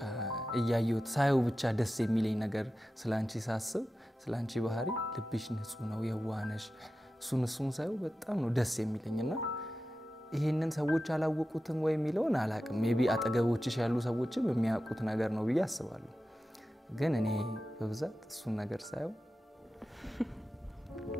እያየሁት ሳየው ብቻ ደስ የሚለኝ ነገር ስለ አንቺ ሳስብ ስለ አንቺ ባህሪ ልብሽ ንጹህ ነው፣ የዋነሽ እሱን እሱን ሳየው በጣም ነው ደስ የሚለኝ። እና ይሄንን ሰዎች አላወቁትም ወይ የሚለውን አላቅም። maybe አጠገቦችሽ ያሉ ሰዎችም የሚያውቁት ነገር ነው ብዬ አስባለሁ። ግን እኔ በብዛት እሱን ነገር ሳየው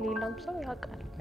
ሌላም ሰው ያውቃል።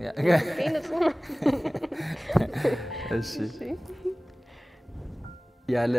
እሺ ያለ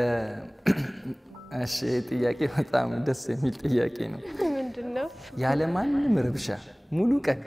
እሺ ጥያቄ በጣም ደስ የሚል ጥያቄ ነው። ምንድን ነው? ያለ ማንም ረብሻ ሙሉ ቀን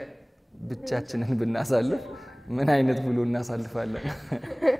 ብቻችንን ብናሳልፍ ምን አይነት ብሎ እናሳልፋለን?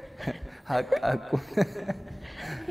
ሀቅ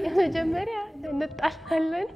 የመጀመሪያ እንጣላለን።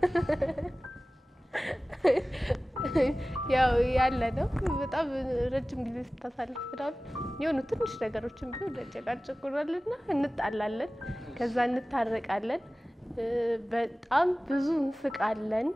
ያው ያለ ነው። በጣም ረጅም ጊዜ ስታሳልፍ ምናምን የሆኑ ትንሽ ነገሮችን ቢሆን ያጨቃጭቁናልና እንጣላለን። ከዛ እንታረቃለን። በጣም ብዙ እንስቃለን።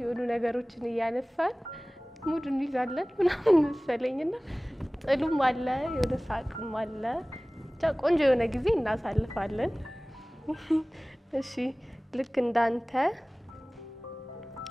የሆኑ ነገሮችን እያነሳን ሙድ እንይዛለን ምናምን መሰለኝና ጥሉም አለ የሆነ ሳቅም አለ። ብቻ ቆንጆ የሆነ ጊዜ እናሳልፋለን። እሺ ልክ እንዳንተ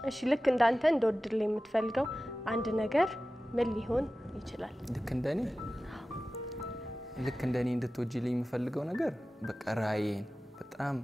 እሺ ልክ እንዳንተ እንደወድልህ የምትፈልገው አንድ ነገር ምን ሊሆን ይችላል? ልክ እንደኔ ልክ እንደኔ እንድትወጂልኝ የምፈልገው ነገር በቃ ራዕዬን በጣም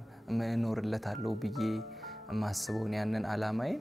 እኖርለታለሁ ብዬ የማስበውን ያንን አላማዬን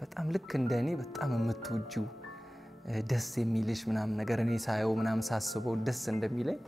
በጣም ልክ እንደኔ በጣም የምትወጂው ደስ የሚልሽ ምናምን ነገር እኔ ሳየው ምናምን ሳስበው ደስ እንደሚለኝ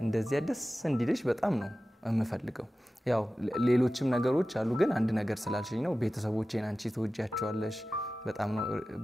እንደዚያ ደስ እንዲልሽ በጣም ነው የምፈልገው። ያው ሌሎችም ነገሮች አሉ፣ ግን አንድ ነገር ስላልሽኝ ነው። ቤተሰቦቼን አንቺ ትወጃቸዋለሽ፣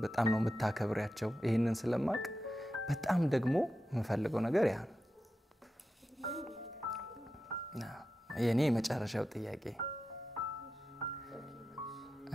በጣም ነው የምታከብሪያቸው። ይህንን ስለማቅ በጣም ደግሞ የምፈልገው ነገር ያ ነው። የእኔ የመጨረሻው ጥያቄ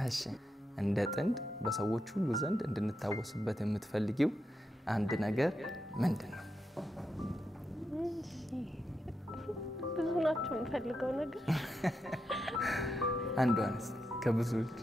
እሺ እንደ ጥንድ በሰዎች ሁሉ ዘንድ እንድንታወስበት የምትፈልጊው አንድ ነገር ምንድን ነው? ብዙ ናቸው የምፈልገው ነገር አንዷንስ ከብዙዎች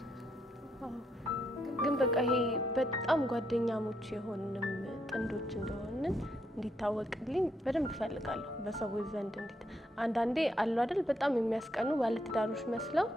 ግን በቃ ይሄ በጣም ጓደኛሞች የሆንን ጥንዶች እንደሆንን እንዲታወቅልኝ በደንብ እፈልጋለሁ። በሰዎች ዘንድ እንዲት አንዳንዴ አሉ አይደል በጣም የሚያስቀኑ ባለትዳሮች መስለው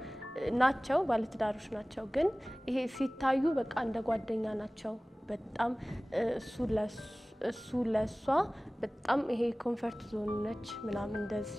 ናቸው፣ ባለትዳሮች ናቸው። ግን ይሄ ሲታዩ በቃ እንደ ጓደኛ ናቸው። በጣም እሱ ለእሷ በጣም ይሄ comfort zone ነች ምናምን እንደሱ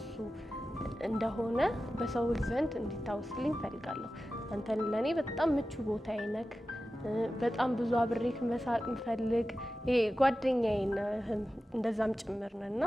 እንደሆነ በሰዎች ዘንድ እንዲታወቅልኝ እፈልጋለሁ። አንተን ለእኔ በጣም ምቹ ቦታ ነክ በጣም ብዙ አብሬክ መሳቅ ምፈልግ ይሄ ጓደኛዬ ነህ፣ እንደዛም ጭምር ነን እና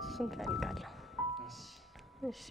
እሱን እፈልጋለሁ። እሺ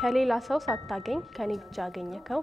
ከሌላ ሰው ሳታገኝ ከኔ ብቻ ያገኘከው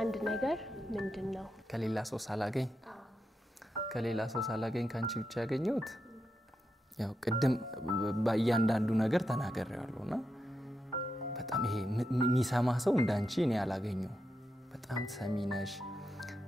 አንድ ነገር ምንድን ነው? ከሌላ ሰው ሳላገኝ ከሌላ ሰው ሳላገኝ ከአንቺ ብቻ ያገኘሁት ያው ቅድም በእያንዳንዱ ነገር ተናግሬዋለሁ እና በጣም ይሄ የሚሰማ ሰው እንዳንቺ እኔ አላገኘው። በጣም ሰሚ ነሽ፣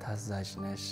ታዛዥ ነሽ።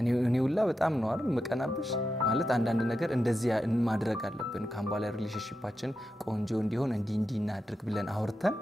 እኔ ሁላ በጣም ነው አይደል ምቀናብሽ። ማለት አንዳንድ ነገር እንደዚህ ማድረግ አለብን ካሁን በኋላ ሪሌሽንሽፓችን ቆንጆ እንዲሆን እንዲህ እንዲህ እናድርግ ብለን አውርተን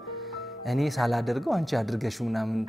እኔ ሳላደርገው አንቺ አድርገሽ ምናምን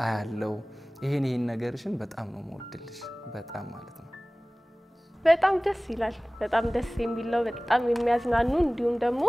አያለው። ይሄን ይሄን ነገርሽን በጣም ነው መወድልሽ፣ በጣም ማለት ነው። በጣም ደስ ይላል። በጣም ደስ የሚለው በጣም የሚያዝናኑ እንዲሁም ደግሞ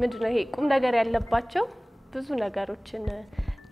ምንድነው ይሄ ቁም ነገር ያለባቸው ብዙ ነገሮችን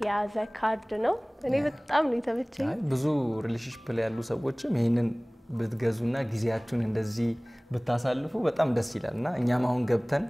የያዘ ካርድ ነው። እኔ በጣም ነው የተመቸኝ። ብዙ relationship ላይ ያሉ ሰዎችም ይህንን ብትገዙና ጊዜያችሁን እንደዚህ ብታሳልፉ በጣም ደስ ይላል እና እኛም አሁን ገብተን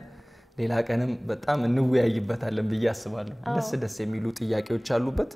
ሌላ ቀንም በጣም እንወያይበታለን ብዬ አስባለሁ። ደስ ደስ የሚሉ ጥያቄዎች አሉበት።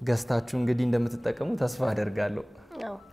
ገዝታችሁ እንግዲህ እንደምትጠቀሙ ተስፋ አደርጋለሁ።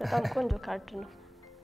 በጣም ቆንጆ ካርድ ነው።